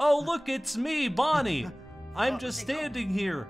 oh look, it's me, Bonnie. I'm Oh, just they go. standing here.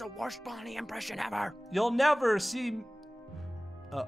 That's the worst Bonnie impression ever. You'll never see. m- Uh,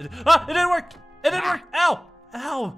it, ah, it didn't work. It didn't work. Ow, ow.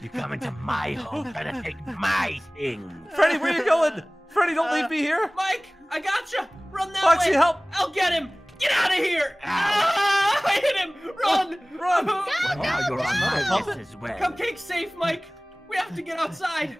You come into my home, trying to take my things. Freddy, where you going? Freddy, don't leave me here. Mike, I gotcha. Run that Foxy, way. help. I'll get him. Get out of here. Ah, I hit him. Run. Run. Well, now you're on my Puppet? list as well. Cupcake's safe, Mike. We have to get outside.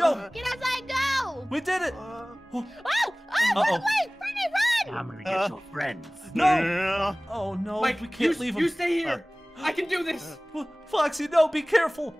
Go. Get outside, go! We did it. Uh, Oh! Oh! Uh-oh. Run away! Freddy, run! I'm gonna get Uh. your friends. No. Oh no, Mike, we can't you, leave them. you stay here. I can do this. F- Foxy, no, be careful.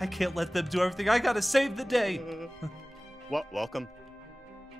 I can't let them do everything. I gotta save the day. Well, welcome.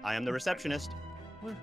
I am the receptionist. Where,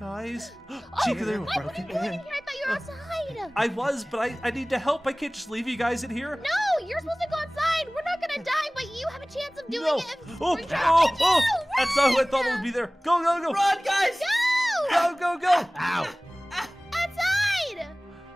Guys, Oh, Chica, they're Mike, what are you broken. doing in here? I thought you were outside. I was, but I, I need to help. I can't just leave you guys in here. No, you're supposed to go outside. We're not gonna die, but you have a chance of doing No. it. if Oh, we're oh, trapped. oh, That's not who I thought would be there. Go, go, go. Run, guys! Go! Go, go, go. Ow! Outside!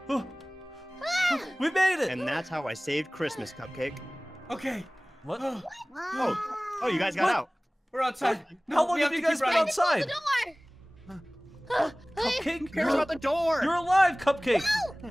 Oh, Ah! we made it. And that's how I saved Christmas, Cupcake. Okay. What? Oh, Oh, oh, you guys got What? out. we're outside. How long we have to you guys been running. outside? Cupcake, Who cares you're, about the door? you're alive, Cupcake. no!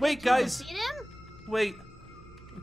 Wait, guys, him? wait.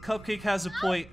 Cupcake has a point.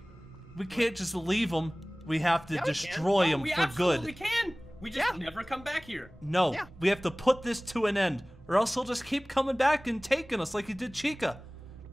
We can't just leave him. We have to Yeah, destroy him we for good. We can. We just never come back here. No, Yeah. we have to put this to an end, or else he'll just keep coming back and taking us like he did Chica.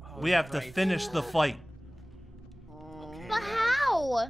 Oh, We have to finish the fight. But how?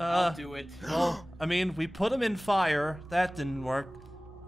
I'll Uh, do it. well, I mean, we put him in fire. That didn't work.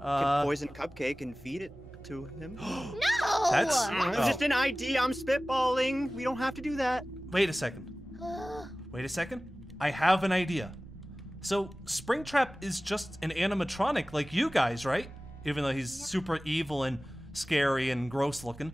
Could Uh, poison Cupcake and feed it to him. No! That's- It Oh. was just an idea. I'm spitballing. We don't have to do that. wait a second. Wait a second. I have an idea. So, Springtrap is just an animatronic like you guys, right? Even though he's super evil and scary and gross looking.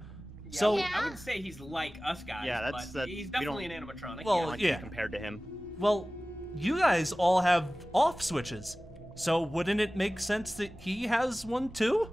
Yeah, So, Yeah. I would say he's like us guys. Yeah, that's- but that- he's definitely an animatronic. Well, Not to be yeah. Compared to him. well, you guys all have off switches. So, wouldn't it make sense that he has one too?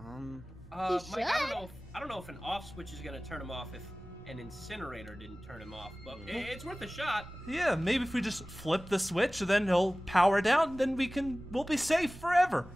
Um, Uh, He Mike, I don't know. If, I don't know if an off switch is gonna turn him off if an incinerator didn't turn him off, but Mm-hmm. it's worth a shot. Yeah, maybe if we just flip the switch, then he'll power down, then we can we'll be safe forever.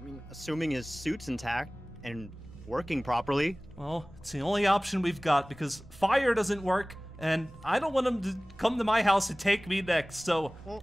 I mean, assuming his suit's intact and working properly. Well, it's the only option we've got because fire doesn't work, and I don't want him to come to my house and take me next. So, Well, well,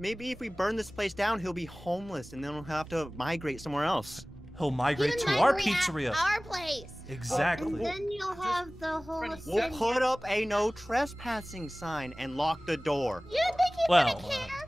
maybe if we burn this place down, he'll be homeless, and then we'll have to migrate somewhere else. he'll migrate you to our migrate at pizzeria. Our place. Exactly. And then you'll have the whole Freddy, We'll city. put up a no trespassing sign and lock the door. You think he's Well, gonna uh, care?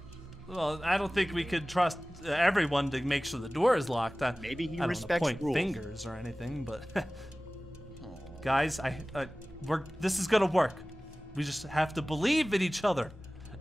Well, I don't think we could trust uh, everyone to make sure the door is locked. I, Maybe he I don't respects wanna point rules. fingers or anything, but guys, I uh, we're this is gonna work. We just have to believe in each other,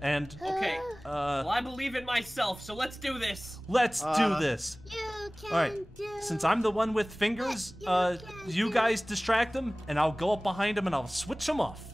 and Okay. uh, Well, I believe in myself, so let's do this. let's Uh, do this. You can All right, do. Since I'm the one with fingers, you uh, you guys distract him, and I'll go up behind him and I'll switch him off.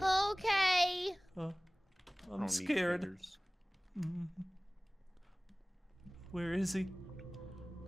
Okay. Uh, I I'm don't need scared. Where is he?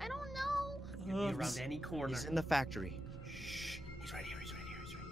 I don't know. He'll Uh, be around any corner. He's in the factory. Shh. He's right here. He's right here. He's right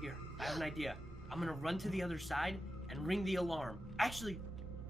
here. Here, I have an idea. I'm gonna run to the other side and ring the alarm. Actually,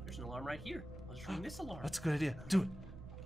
there's an alarm right here. I'll just ring this alarm. That's a good idea. Do it.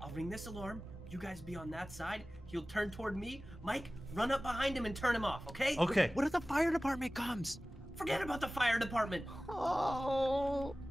I'll ring this alarm. You guys be on that side. He'll turn toward me. Mike, run up behind him and turn him off, okay? Okay. What if the fire department comes? Forget about the fire department. Oh.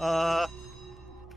Uh,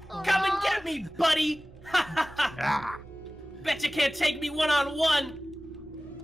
Come and get me, buddy! Bet you can't take me one on one.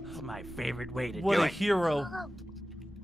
That's my favorite way to What do a it. hero.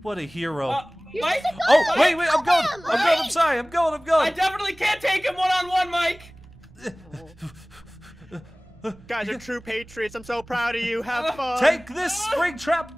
What a hero. Uh, You're Mike, oh, go wait, wait, I'm help going. him, I'm going. I'm sorry. I'm going. I'm going. I definitely can't take him one on one, Mike. guys are true patriots. I'm so proud of you. Have fun. Take this Springtrap.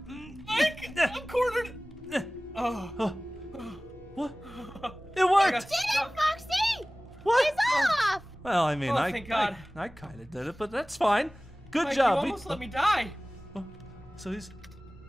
Mike, I'm cornered. Oh. What? It worked. Did it, Foxy? What? He's off. Well, I mean, Oh, I, thank I, I kind of did it, but that's fine. Good Mike, job. You We- almost let me die. oh, so he's,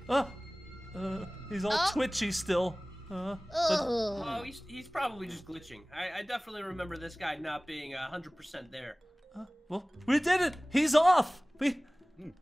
oh, uh, he's all Oh. twitchy still. Uh, but, Oh, Ugh. he's, he's probably just glitching. I, I definitely remember this guy not being a 100% there. uh, well, we did it. He's off. We,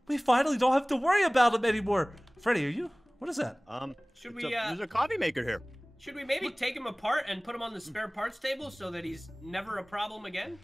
we finally don't have to worry about him anymore. Freddy, are you? What is that? Um, Should we, a- uh, there's a coffee maker here. Should we maybe take him apart and put him on the spare parts table so that he's never a problem again?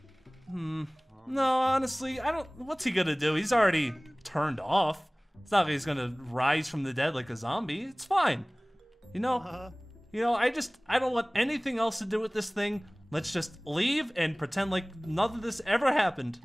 Hmm. No, honestly, I don't. What's he gonna do? He's already turned off. It's not like he's gonna rise from the dead like a zombie. It's fine. You know. Uh, You know, I just I don't want anything else to do with this thing. Let's just leave and pretend like none of this ever happened.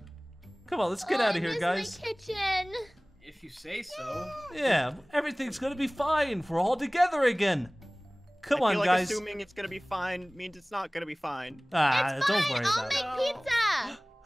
Come on, let's get Oh, out of here, miss guys. My kitchen. If you say so. Yeah, everything's gonna be fine. We're all together again. Come I on, feel like guys. assuming it's gonna be fine means it's not gonna be fine. Ah, it's don't fine. worry I'll about make it.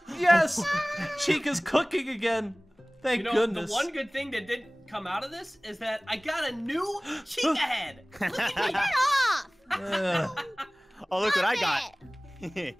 pizza. Yes, Chica's cooking again. Thank You know, goodness. the one good thing that did come out of this is that I got a new Chica head. Look at me. Get off. Oh, look what I Stop got.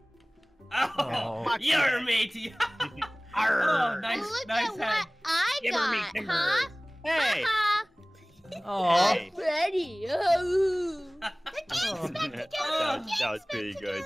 Oh, Oh. you're matey. oh, nice, Look nice at head. what I Gibber me got, timber. huh? Hey. Haha. Oh. Hey. Freddy. Oh. Oh. that, Oh, that was pretty good.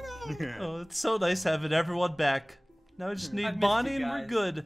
Oh, it's so nice having everyone back. Now we just need Bonnie and we're good.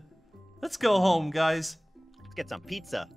Let's go home, guys. Let's get some pizza.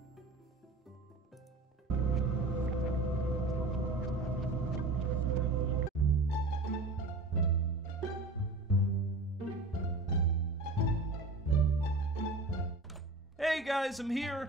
Hey guys, I'm here.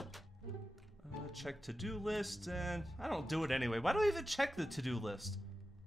Uh, check to-do list, and I don't do it anyway. Why do I even check the to-do list?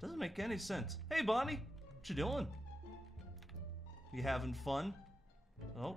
Doesn't make any sense. Hey Bonnie, what you doing? You having fun? Oh.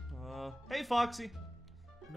Uh, hey Foxy.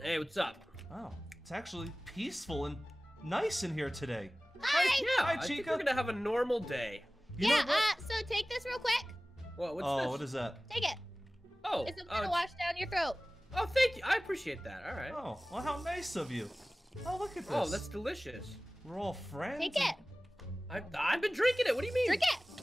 hey, what's up? Wow, it's actually peaceful and nice in here today. Hi. Yeah, Hi, I think Chica. we're gonna have a normal day. You yeah, uh, so take this real quick. What? What's oh, this? what is that? Take it. Oh, It's oh, gonna wash down your throat. oh, thank you. I appreciate that. All right. Oh, well, how nice of you. Oh, look at this. Oh, that's delicious. We're all friends. Take it. I, I've been drinking it. What do you mean? Drink it.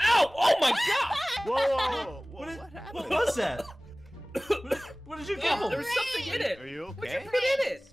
Ow! Oh my god! Whoa, whoa, whoa, What, what, did- happened? what was that? what, what did you Oh, give there was something in it. Are you okay? What'd okay? you put in it?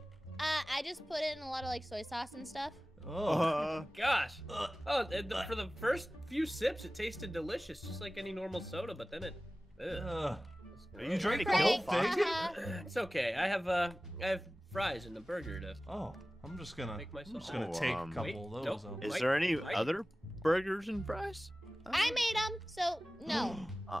Uh, I just put in a lot of like soy sauce and stuff. Oh. Uh, Gosh. Ugh. Oh, and the, for the first few sips, it tasted delicious, just like any normal soda. But then it, ugh, Ugh. it's You gross. drank Frank, milk, Frank. Uh-huh. It's okay. I have uh, I have fries and a burger to. Oh, I'm just gonna, Make I'm just gonna Oh, take um, a couple wait, of those. nope. is Mike, there any Mike? other burgers and fries? I made them, so no. Uh,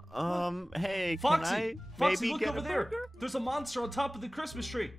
um, hey, Foxy, can I Foxy, maybe look get over a there. burger? There's a monster on top of the Christmas tree.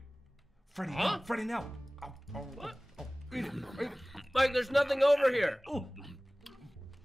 Freddy, Huh? now, Freddy, now. Oh, ow, What? ow, eat it, eat it. Mike, there's nothing over here. Oh,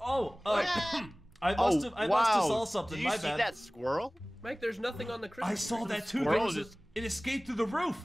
oh, uh, Uh, I Oh, must have, I must have saw something. Did you My see bad. that squirrel? Mike, there's nothing on the Christmas. I saw that too. squirrel There was a- just- it escaped through the roof.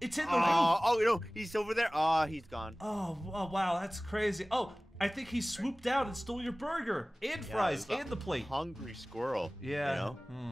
It's in the Oh, roof. oh no, he's over there. Oh, he's gone. Oh, oh, wow, that's crazy. Oh, I think he swooped down and stole your burger and Yeah, fries it was a and the plate. Hungry squirrel. Yeah. You know? Hmm.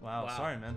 Wow, Wow. sorry, man.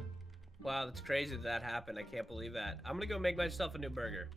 Wow, that's crazy that that happened. I can't believe that. I'm gonna go make myself a new burger.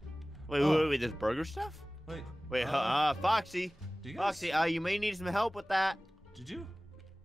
Wait, Oh. wait, wait, this burger stuff? Wait. Wait, uh, uh, uh, Foxy, do you guys, Foxy, uh, you may need some help with that. Did you?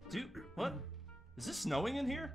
Do what? Is this snowing in here?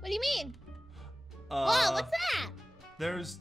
what do you mean? Uh, Whoa, what's that? There's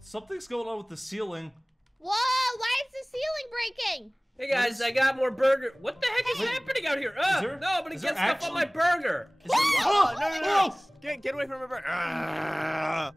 something's going on with the ceiling. Whoa, why is the ceiling breaking? Hey guys, I got more burger. What the heck is Wait, happening out here? Uh, there- no, I'm gonna get stuff on my burger. Is it- Oh, no, no, no, no. Oh! Get, get away from my burger. Ah.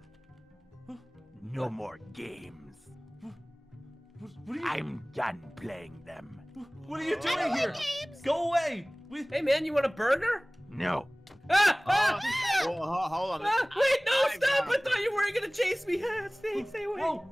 No more games. What, what are you? I'm done playing them. What are you I doing don't here? like games. Go away. We. Hey man, you want a burger? No. Ah! ah, Oh, ah, well, hold on. ah, wait, no, I've stop! got I thought you weren't gonna chase me. Stay, stay away. Whoa.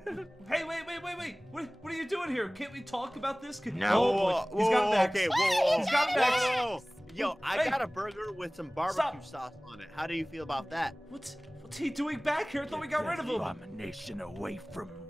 Hey, wait, wait, wait, wait. What, what are you doing here? Can't we talk about this? Can, No. Oh, Whoa, boy. He's got whoa, Max. Okay, What? whoa, He's whoa. got Max. Whoa. Yo, I Hey. got a burger with some barbecue Stop. sauce on it. How do you feel about that? What's what's he doing back here? I thought we got rid of him. Abomination away from me. Uh,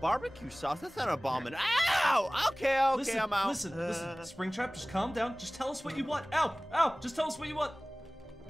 barbecue sauce? That's not abominable. Ow! Okay, okay, listen, I'm out. listen, listen. Uh, Springtrap, just calm down. Just tell us what you want. Ow, ow. Just tell us what you want.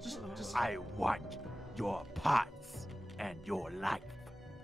Just, just. I want your parts and your life.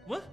What?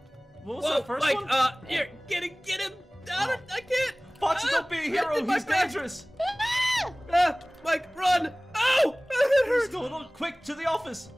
What was Whoa, that first Mike, one? uh, here, get him, get him. Down it, I can't. Foxy, ah, don't be a hero. He's dangerous. Ah! Ah, Mike, run! Oh, that What's hurt. going on? Quick, to the office.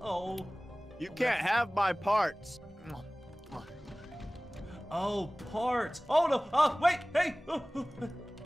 Oh. you can't have my parts. Oh, parts. Oh no. Oh, wait. Hey. Oh, oh,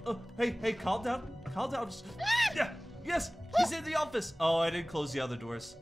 oh, hey, hey, calm down. Calm down. Ah! Yeah. Yes. He's in the office. Oh, I didn't close the other doors.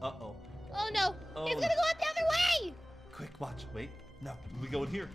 Uh oh. Oh no, Oh. he's gonna go out the other way. Quick, watch. Wait. No, we go in here.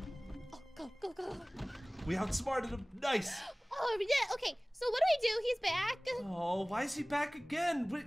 Oh, go, go, go. We outsmarted him. Nice. Oh, yeah. Okay, so what do we do? He's back. Oh, why is he back again? We,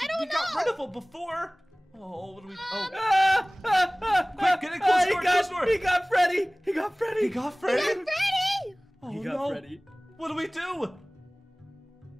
I don't we got know. rid of him before. Oh, what do we? Oh, Ah, ah, ah, Quick, get it, ah, close he door, got, close door. He got Freddy. He got Freddy. he got We Freddy. got Freddy. Oh He got no. Freddy. What do we do?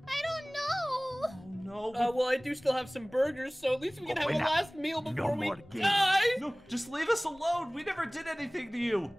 I don't know. Oh no. Uh, well, I do still have some burgers, so at least we can Oh, have a not- last meal before we more games. die. No, just leave us alone. We never did anything to you.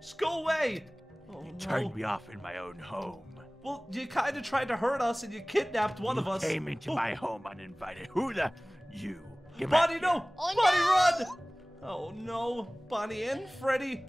Just go away. Oh no. Turned me off in my own home. Well, you kind of tried to hurt us and you kidnapped one you of us. came into Oh, my home uninvited. Who the? You. Get Bonnie, no! Oh, Bonnie, no! run! Oh no, Bonnie and Freddy.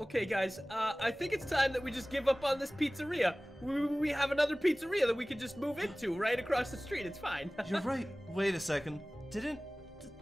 Okay, guys, uh, I think it's time that we just give up on this pizzeria. we, we have another pizzeria that we could just move into right across the street. It's fine. You're right. Wait a second. Didn't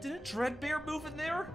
didn't Dreadbear move in there?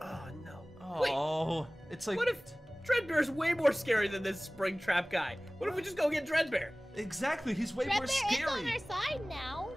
oh no. Wait, Oh, it's like what if Dreadbear's way more scary than this Springtrap guy? What if we just go get Dreadbear? exactly. He's way more scary. Dreadbear is on scary. our side now.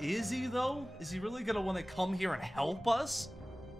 Is he though? Is he really gonna want to come here and help us?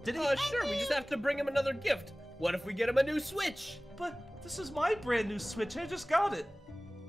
Did he? Uh, sure, we just have to bring him another gift. What if we get him a new Switch? But this is my brand new Switch. I just got it.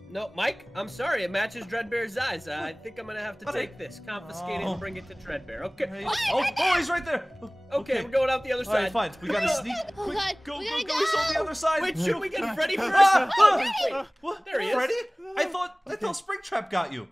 No, Mike, I'm sorry. It matches Dreadbear's eyes. Uh, I think I'm gonna have to But take I- this, confiscate it, Oh. and bring it to Dreadbear. Okay. Hey- Oh, Oh, oh, he's right there. Okay, we're going out the other side. All right, side. fine. We gotta sneak. Oh, Quick, God, Go, we go, gotta go. He's on the other side. Wait, should we get Freddy first? Ah, ah, Wait, what? There he is. Freddy? I thought I thought Springtrap got you.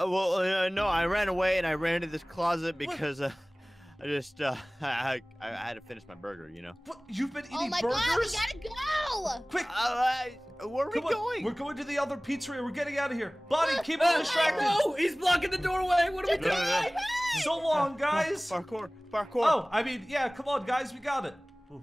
Uh, well, uh, no, I ran away and I ran into this closet because uh, I just uh, I, I I had to finish my burger, you know. What? You've been eating burgers. Oh my burgers? god, we gotta go! Quick, Uh, I- where are we on. going? We're going to the other pizzeria. We're getting out of here. Bonnie, keep Oh, him distracted. No, he's blocking the doorway. What are we doing? no, no. So long, guys. Parkour, parkour. Oh, I mean, yeah, come on, guys, we got it. Oh.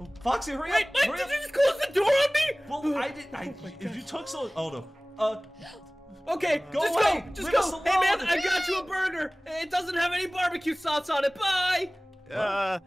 Oh, Foxy, hurry Wait, up! Mike, hurry did up. you just close the door on me? Well, I didn't. I, Oh if you took so, oh no. Uh, Okay, Go just away. go. Just Leave us go. Hey man. I got you a burger. It doesn't have any barbecue sauce on it. Bye. Uh,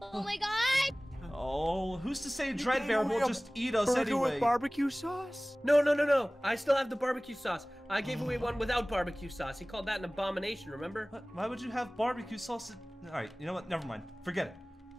Oh my god! oh, who's to say gave Dreadbear will a just eat us anyway? burger anyway? with barbecue sauce. No, no, no, no. I still have the barbecue sauce. I gave away one without barbecue sauce. He called that an abomination. Remember? What? Why would you have barbecue sauce? All right, you know what? Never mind. Forget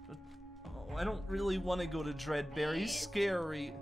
it. Oh, I don't really want to go to Dreadbear. He's scary.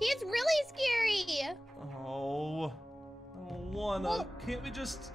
He's really scary! Oh, I don't wanna. Well- Can't we just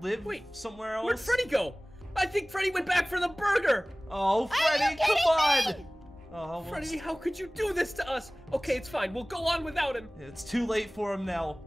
live Wait, somewhere else? Where'd Freddy go? I think Freddy went back for the burger. Oh, Are Freddy, you come kidding on! me? Oh, well, Freddy, how could you do this to us? Okay, it's fine. We'll go on without him. it's too late for him now.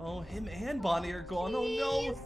Oh, him and Bonnie are gone. Oh no.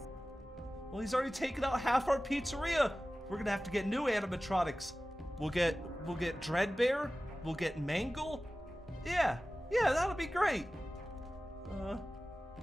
Well, he's already taken out half our pizzeria. We're gonna have to get new animatronics. We'll get we'll get Dreadbear. We'll get Mangle. Yeah, yeah, that'll be great. Uh,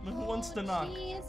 who wants to Oh, knock? jeez.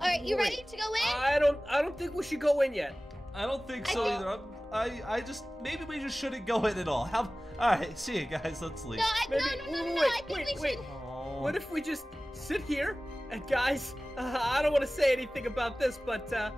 Alright, you Wait, ready to go in? I don't. I don't think we should go in yet. I don't think I so think- either. I'm, I I just maybe we just shouldn't go in at all. How? All right, see you guys. Let's leave. no, I, no, Maybe- no, no, no, wait, I think wait, we wait. should. Oh. What if we just sit here and guys? Uh, I don't want to say anything about this, but uh,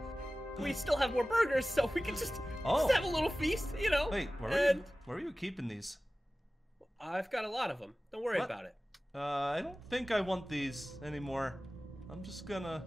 we still have more burgers, so we can just, Oh. just have a little feast, you know. Wait, where are you? Where are you keeping these? I've got a lot of them. Don't worry What? about it. Uh, I don't think I want these anymore. I'm just gonna.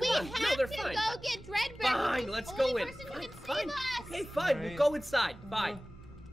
We on, have they're to fine. go get Dreadbear. Fine, let's go in. Fine, can fine. us. Okay, fine. Alright. We'll go inside. Fine.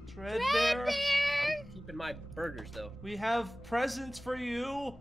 Dreadbear. Dreadbear! Keeping my burgers though. We have presents for you.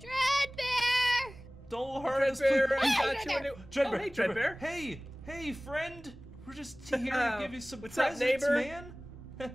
Dreadbear! Don't hurt us, please. Dreadbear, I Hey, got you a. Dreadbear, Oh, hey, Dreadbear. Dreadbear. Hey, hey, friend. We're just here to give you some What's up, presents, neighbor? man.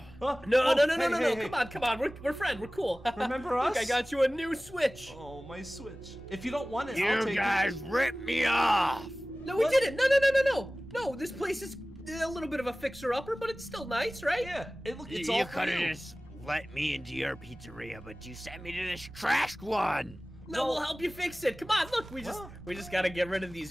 Oh, No, oh, no, no, no, hey, no, hey, no. hey. Come on, come on. We're, we're friends. We're cool. Remember Look, I got you a new Switch. Oh, my Switch. If you don't want it, I'll You take guys it. ripped me off. No, we What? didn't. No, no, no, no, no. No, this place is a little bit of a fixer-upper, but it's still nice, right? Yeah, it, look, it's you all for could you. have just let me into your pizzeria, but you sent me to this trashed one. No, Well- we'll help you fix it. Come on, look, we just Well- we just gotta get rid of these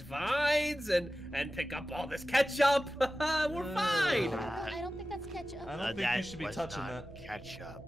vines and and pick up all this ketchup. We're Uh, fine. I don't think that's ketchup. I don't Uh, think you should be touching not that. Ketchup.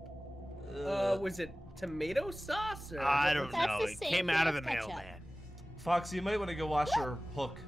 Uh, was it tomato sauce? Or I don't That's know. the It same came thing out of the ketchup. mailman. Foxy, you might want to go wash your hook.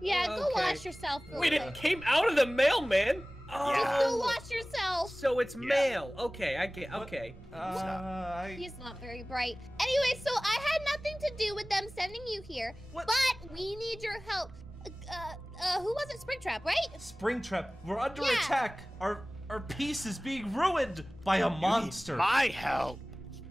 Yeah, go wash yourself. Wait, Lulu. it came out of the mailman. Oh, Just go wash yourself. so it's Yeah. mail. Okay, I get. Okay. Uh, He's not very bright. Anyway, so I had nothing to do with them sending you here, What? but we need your help. Uh, uh, who was it? Springtrap, right? Springtrap, we're under Yeah. attack. Our our peace is being ruined by a You need monster. My help.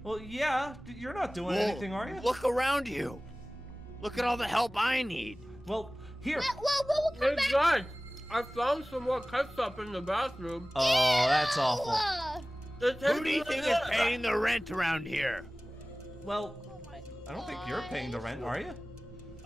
Well, yeah, you're not doing Well, anything, are you? Look around you. Look at all the help I need. Well, here. Well, well, we'll come back. guys, I found some more ketchup in the bathroom. Oh, that's awful. Who do you think is paying the rent around here? Well, I don't think you're paying the rent, are you?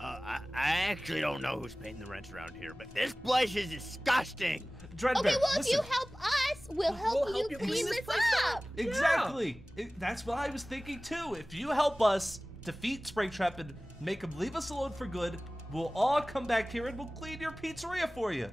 Uh, I, I actually don't know who's paying the rent around here, but this place is disgusting. Dreadbear, okay, well, if you help us, we'll help We'll you help you clean clean this this place up. Exactly. It- that's what I was thinking too. If you help us defeat Springtrap and make him leave us alone for good, we'll all come back here and we'll clean your pizzeria for you.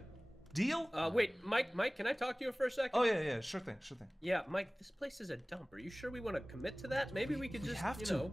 Deal? Uh, wait, Mike, Mike, can I talk to you for a second? Oh yeah, yeah, sure thing, sure thing. Yeah, Mike, this place is a dump. Are you sure we want to commit to that? Maybe we could We just, have you to. know.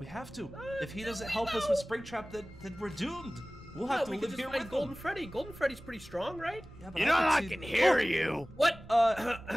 We have to. Uh, if he doesn't we help us with don't. Springtrap, then then we're doomed. We'll no, have to we could live just here find with Golden them. Freddy. Golden Freddy's pretty strong, right? Yeah, but You know can I see- can hear Oh, you. What? Uh,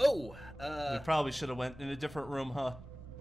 oh, we uh, probably should have went in a different room, huh?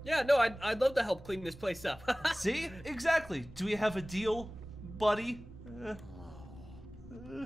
yeah, no, I'd, I'd love to help clean this place up. See? Exactly. Do we have a deal, buddy? Uh, uh,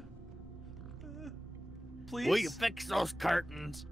please? Will you fix those curtains?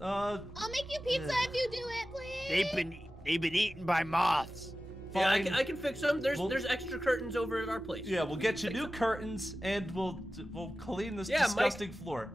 Uh, I'll make you pizza Yeah. if you do it, please. They've been they've been eaten by moths. yeah, I can, I can fix them. There's Well- there's extra curtains over at our place. Yeah, we'll get you new them. curtains and we'll we'll clean this Yeah, Mike- disgusting floor.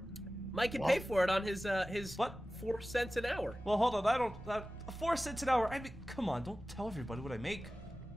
Mike can Well- pay for it on his uh his What? four cents an hour. Well, hold on. I don't. Uh, four cents an hour. I mean, come on. Don't tell everybody what I make.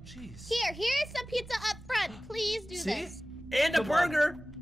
Jeez. Here, here's some pizza up front. Please do See? this. And a Come on.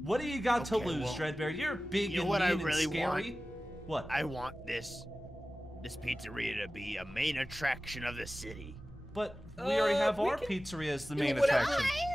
Burger. What do you got to lose, well, Dreadbear? You're big you know and what I mean really and scary. What? I want this this pizzeria to be a main attraction of the city. But we already Uh, have we our pizzeria as the main attraction. Hi.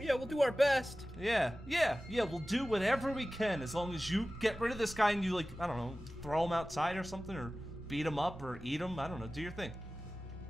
Yeah, we'll do our best. Yeah, yeah, yeah. We'll do whatever we can as long as you get rid of this guy and you like, I don't know, throw him outside or something, or beat him up or eat him. I don't know. Do your thing.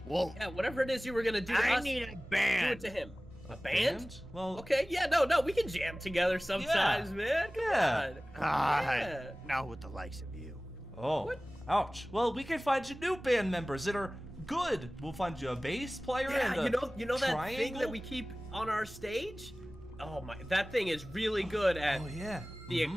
Well, Yeah, whatever it is you were gonna do to I us, need a band. do it to him. A band? Well, Okay, yeah, no, no, we can jam together sometimes, man. Come Yeah. on. Ah, Yeah. not with the likes of you. Oh, What? ouch. Well, we can find you new band members that are good. We'll find you a bass player and Yeah, a you know, you know that thing that we keep on our stage? Oh my, that thing is really good at Oh yeah. the Mhm.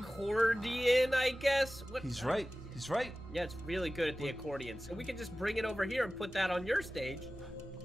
accordion, I guess. What? He's right. He's right. Yeah, it's really good at the accordion. So we can just bring it over here and put that on your stage.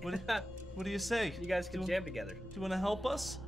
What, what do you say? you guys can do, jam together. Do you want to help us?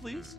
Please?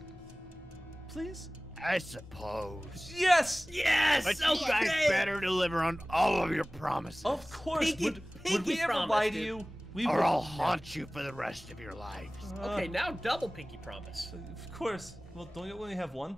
Please? I suppose. Yes! Yes. But you guys better deliver on all of your promises. Of course. Pinky- would, would we pinky ever promise, lie to dude. you? We or would I'll haunt you for the rest of your lives. Uh, Okay, now double pinky promise. Of course. Well, don't you only have one?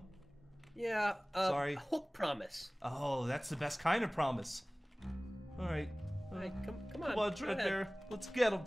Yeah. Uh, Sorry. Hook promise. Oh, that's the best kind of promise. All right. All right, come, come on. Come on, go ahead. Dreadbear. Let's get him.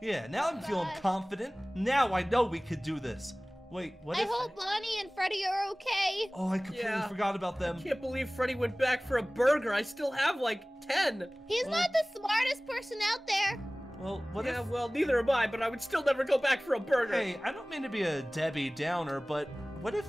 Yeah, now I'm feeling Gosh. confident. Now I know we could do this. Wait, what I if... hope Bonnie and Freddy are okay. Oh, I completely Yeah. forgot about them. I can't believe Freddy went back for a burger. I still have like ten. He's Well- not the smartest person out there. Well, what yeah, if... well, neither am I, but I would still never go back for a burger. Hey, I don't mean to be a Debbie Downer, but what if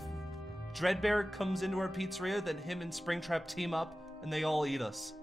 Dreadbear comes into our pizzeria, then him and Springtrap team up, and they all eat us?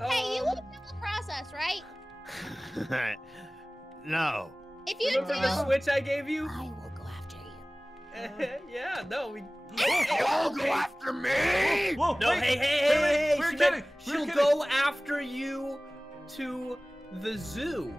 Hey, you Um, won't know the process, right? no. If you Remember the do, switch I gave you? I will go after you. yeah, no, we. You all go after me! Whoa, No, wait, hey, hey, wait, hey, hey, we're she kidding, meant we're She'll kidding. go after you to the zoo.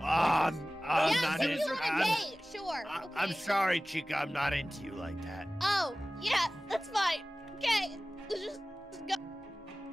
Um, I'm yeah, not see in, you on a I'm, date, sure. I- okay. I'm sorry, Chica. I'm not into you like that. Oh, yeah, that's fine. Okay, let's just go.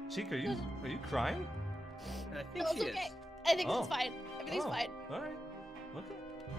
Chica, are you are you crying? I think No, she okay. is. I think Oh. it's fine. Everything's Oh, fine. All right. Okay.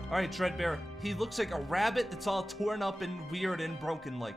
All right, Dreadbear. He looks like a rabbit that's all torn up and weird and broken, like.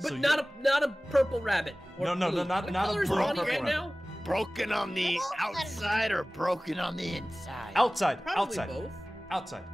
But so not a not a purple rabbit. No, no, no, not- what not a color is blue Bonnie purple right rabbit. now? Broken on the Well, let him- outside or broken on the inside? outside, Probably outside, both. outside.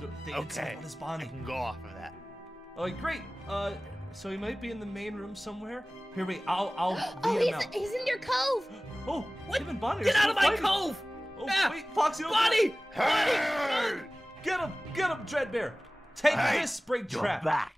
The, the inside Okay. one is I Bonnie. can go off of that. Oh, great. Uh, so he might be in the main room somewhere. Here, wait. I'll I'll Oh, lead him he's, out. he's in your cove. Oh, What? him and Bonnie. Get out of my fighting. cove! Oh, Ah, wait, Foxy, don't Bonnie! Bonnie! Hey! Get him! Get him, Dreadbear! Take Hey, this, Spring You're Trap! back.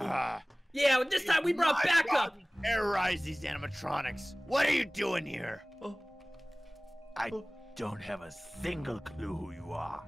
Ah, Yeah, this time we brought my backup. job to Terrorize these animatronics. What are you doing here? Oh, I don't have a single clue who you are.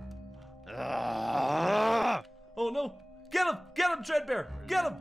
Ah, oh no! Get him! Get him, Dreadbear! Get him!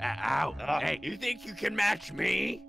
Uh, ow! ah, hey, you think you can match me?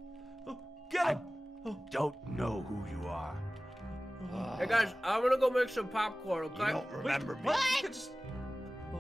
Oh, get him! I don't know who you are. Ah, Hey guys, I'm gonna go make some popcorn, you don't remember me. What? You just... Oh,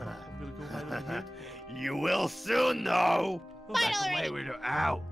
I'm gonna go hide over here. you will soon, though. Oh, Fine Back away already. with your ow.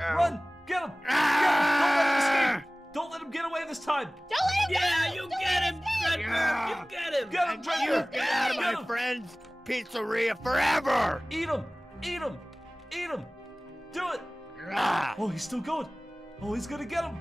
Ow. Run! Get him! Ah! Don't let him get away this time! Don't let him Yeah, go. you Don't get him, escape. Dreadbear! Yeah. You get him! Get him, And you get out of my him. friend's pizzeria forever! Eat him! Eat him! Eat him! Do it! Ah. Oh, he's still going! Oh, he's gonna get him!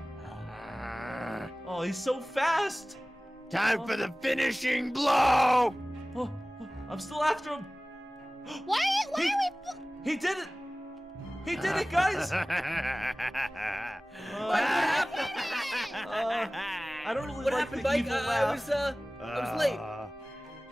Oh, he's so fast! Time for the finishing blow! Oh, oh, I'm still after him! Why? Why He- are we? fl- He did it! He did it, guys! What Uh, happened? uh, I don't really What like happened, the Mike? evil Uh, I was uh, I was late. Uh,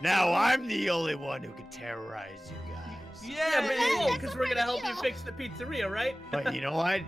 now I'm the only one who can terrorize you guys. yeah, Yeah, but you That's won't, because we're gonna help you fix the pizzeria, right? But you know what?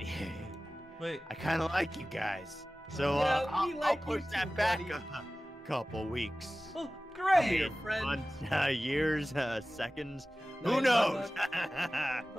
Wait, I kind of like you guys. So uh, I'll, I'll like you push that too, back buddy. a couple weeks. oh, I'll great! Months, uh, years, uh, seconds. No, Who no, knows?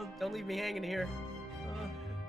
Don't leave me hanging here.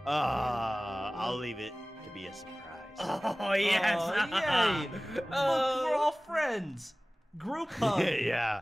Uh, I'll leave it to be a surprise. Oh yes! Aw, yay. Look, Oh. we're all friends. Group hug. yeah,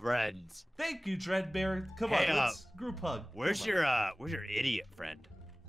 friends. Thank you, Dreadbear. Come Hey, on, uh, let's group hug. Where's Come on. your uh, where's your idiot friend?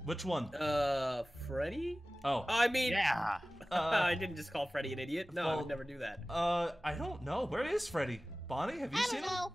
Which one? Uh, Freddy? Oh, I mean, Yeah. uh, I didn't just call Freddy an idiot. No, I would never do that. uh, I don't know. Where is Freddy? Bonnie, have you I seen don't him? know.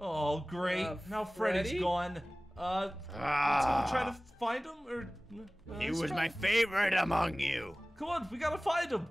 Oh, great. Uh, now Freddy's Freddy? gone. Uh, let's go Ah, try to find him, or... uh, he was my favorite among you. Come on, we gotta find him.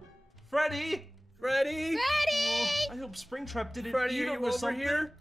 Freddy! Freddy? Oh, Freddy! I hope Springtrap didn't Freddy, eat are him you or over something. here?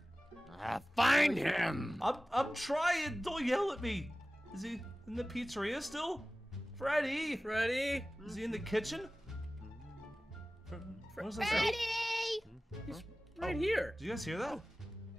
Uh, find him. I'm, I'm trying. Don't yell at me. Is he in the pizzeria still? Freddy! Freddy? Is he in the kitchen? Fre- What was that? Freddy! He's right here. Did you guys hear that?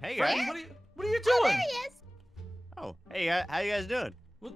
Hey Freddy, guys. what are you, what are you Oh, doing? there he is. Oh, hey, how you guys doing? Well,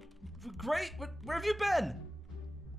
great. Where have you been?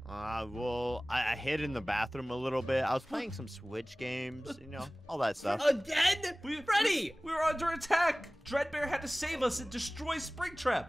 Uh, well, I, I hid in the bathroom a little bit. I was playing some Switch games, you know, all that stuff. Again? We, Freddy! We, we were under attack. Dreadbear had to save us and destroy Springtrap.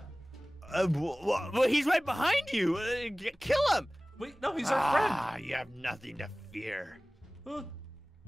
Uh, w- w- well, he's right behind you. Uh, g- kill him. Wait, no, he's our friend. ah, you have nothing to fear. Uh,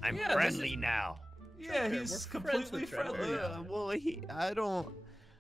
I'm Yeah, friendly is- now. yeah, Dreadbear, he's completely with Dreadbear. friendly. Uh, well, he, I don't.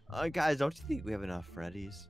Uh, guys, don't you think we have enough Freddies?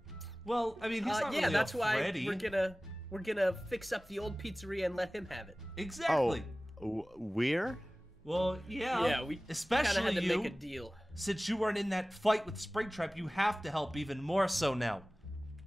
Well, I mean, he's Uh, not yeah, really that's a why Freddy. we're gonna we're gonna fix up the old pizzeria and let him have it. Exactly. W- we're? Well, yeah. yeah, we kind of Especially had to you. make a deal. Since you weren't in that fight with Springtrap, you have to help even more so now.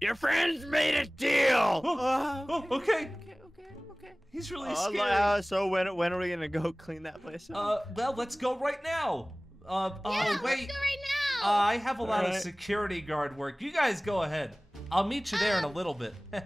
Your friends made a deal. Oh, oh, okay. okay, okay, okay. He's really Uh, scary. uh, so when when are we gonna go clean that place up? Uh, well, let's go right now. Uh, oh, Yeah, let's wait. go right Uh, now. I have a lot of security guard work. You guys go ahead. I'll meet you there in a little bit. and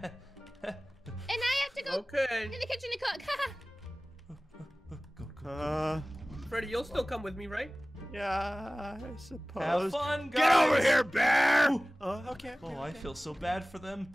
I have to go Okay, in the kitchen to cook. go, go. Uh, Freddy, you'll still come with me, right? Yeah, I suppose. Have fun, guys. Get over here, bear! Ooh. Uh, okay. Oh, I feel so bad for them.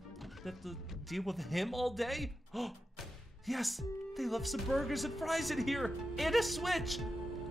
They have to deal with him all day. Oh, yes, they left some burgers and fries in here, and a switch.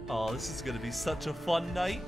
Oh, this is gonna be such a fun night.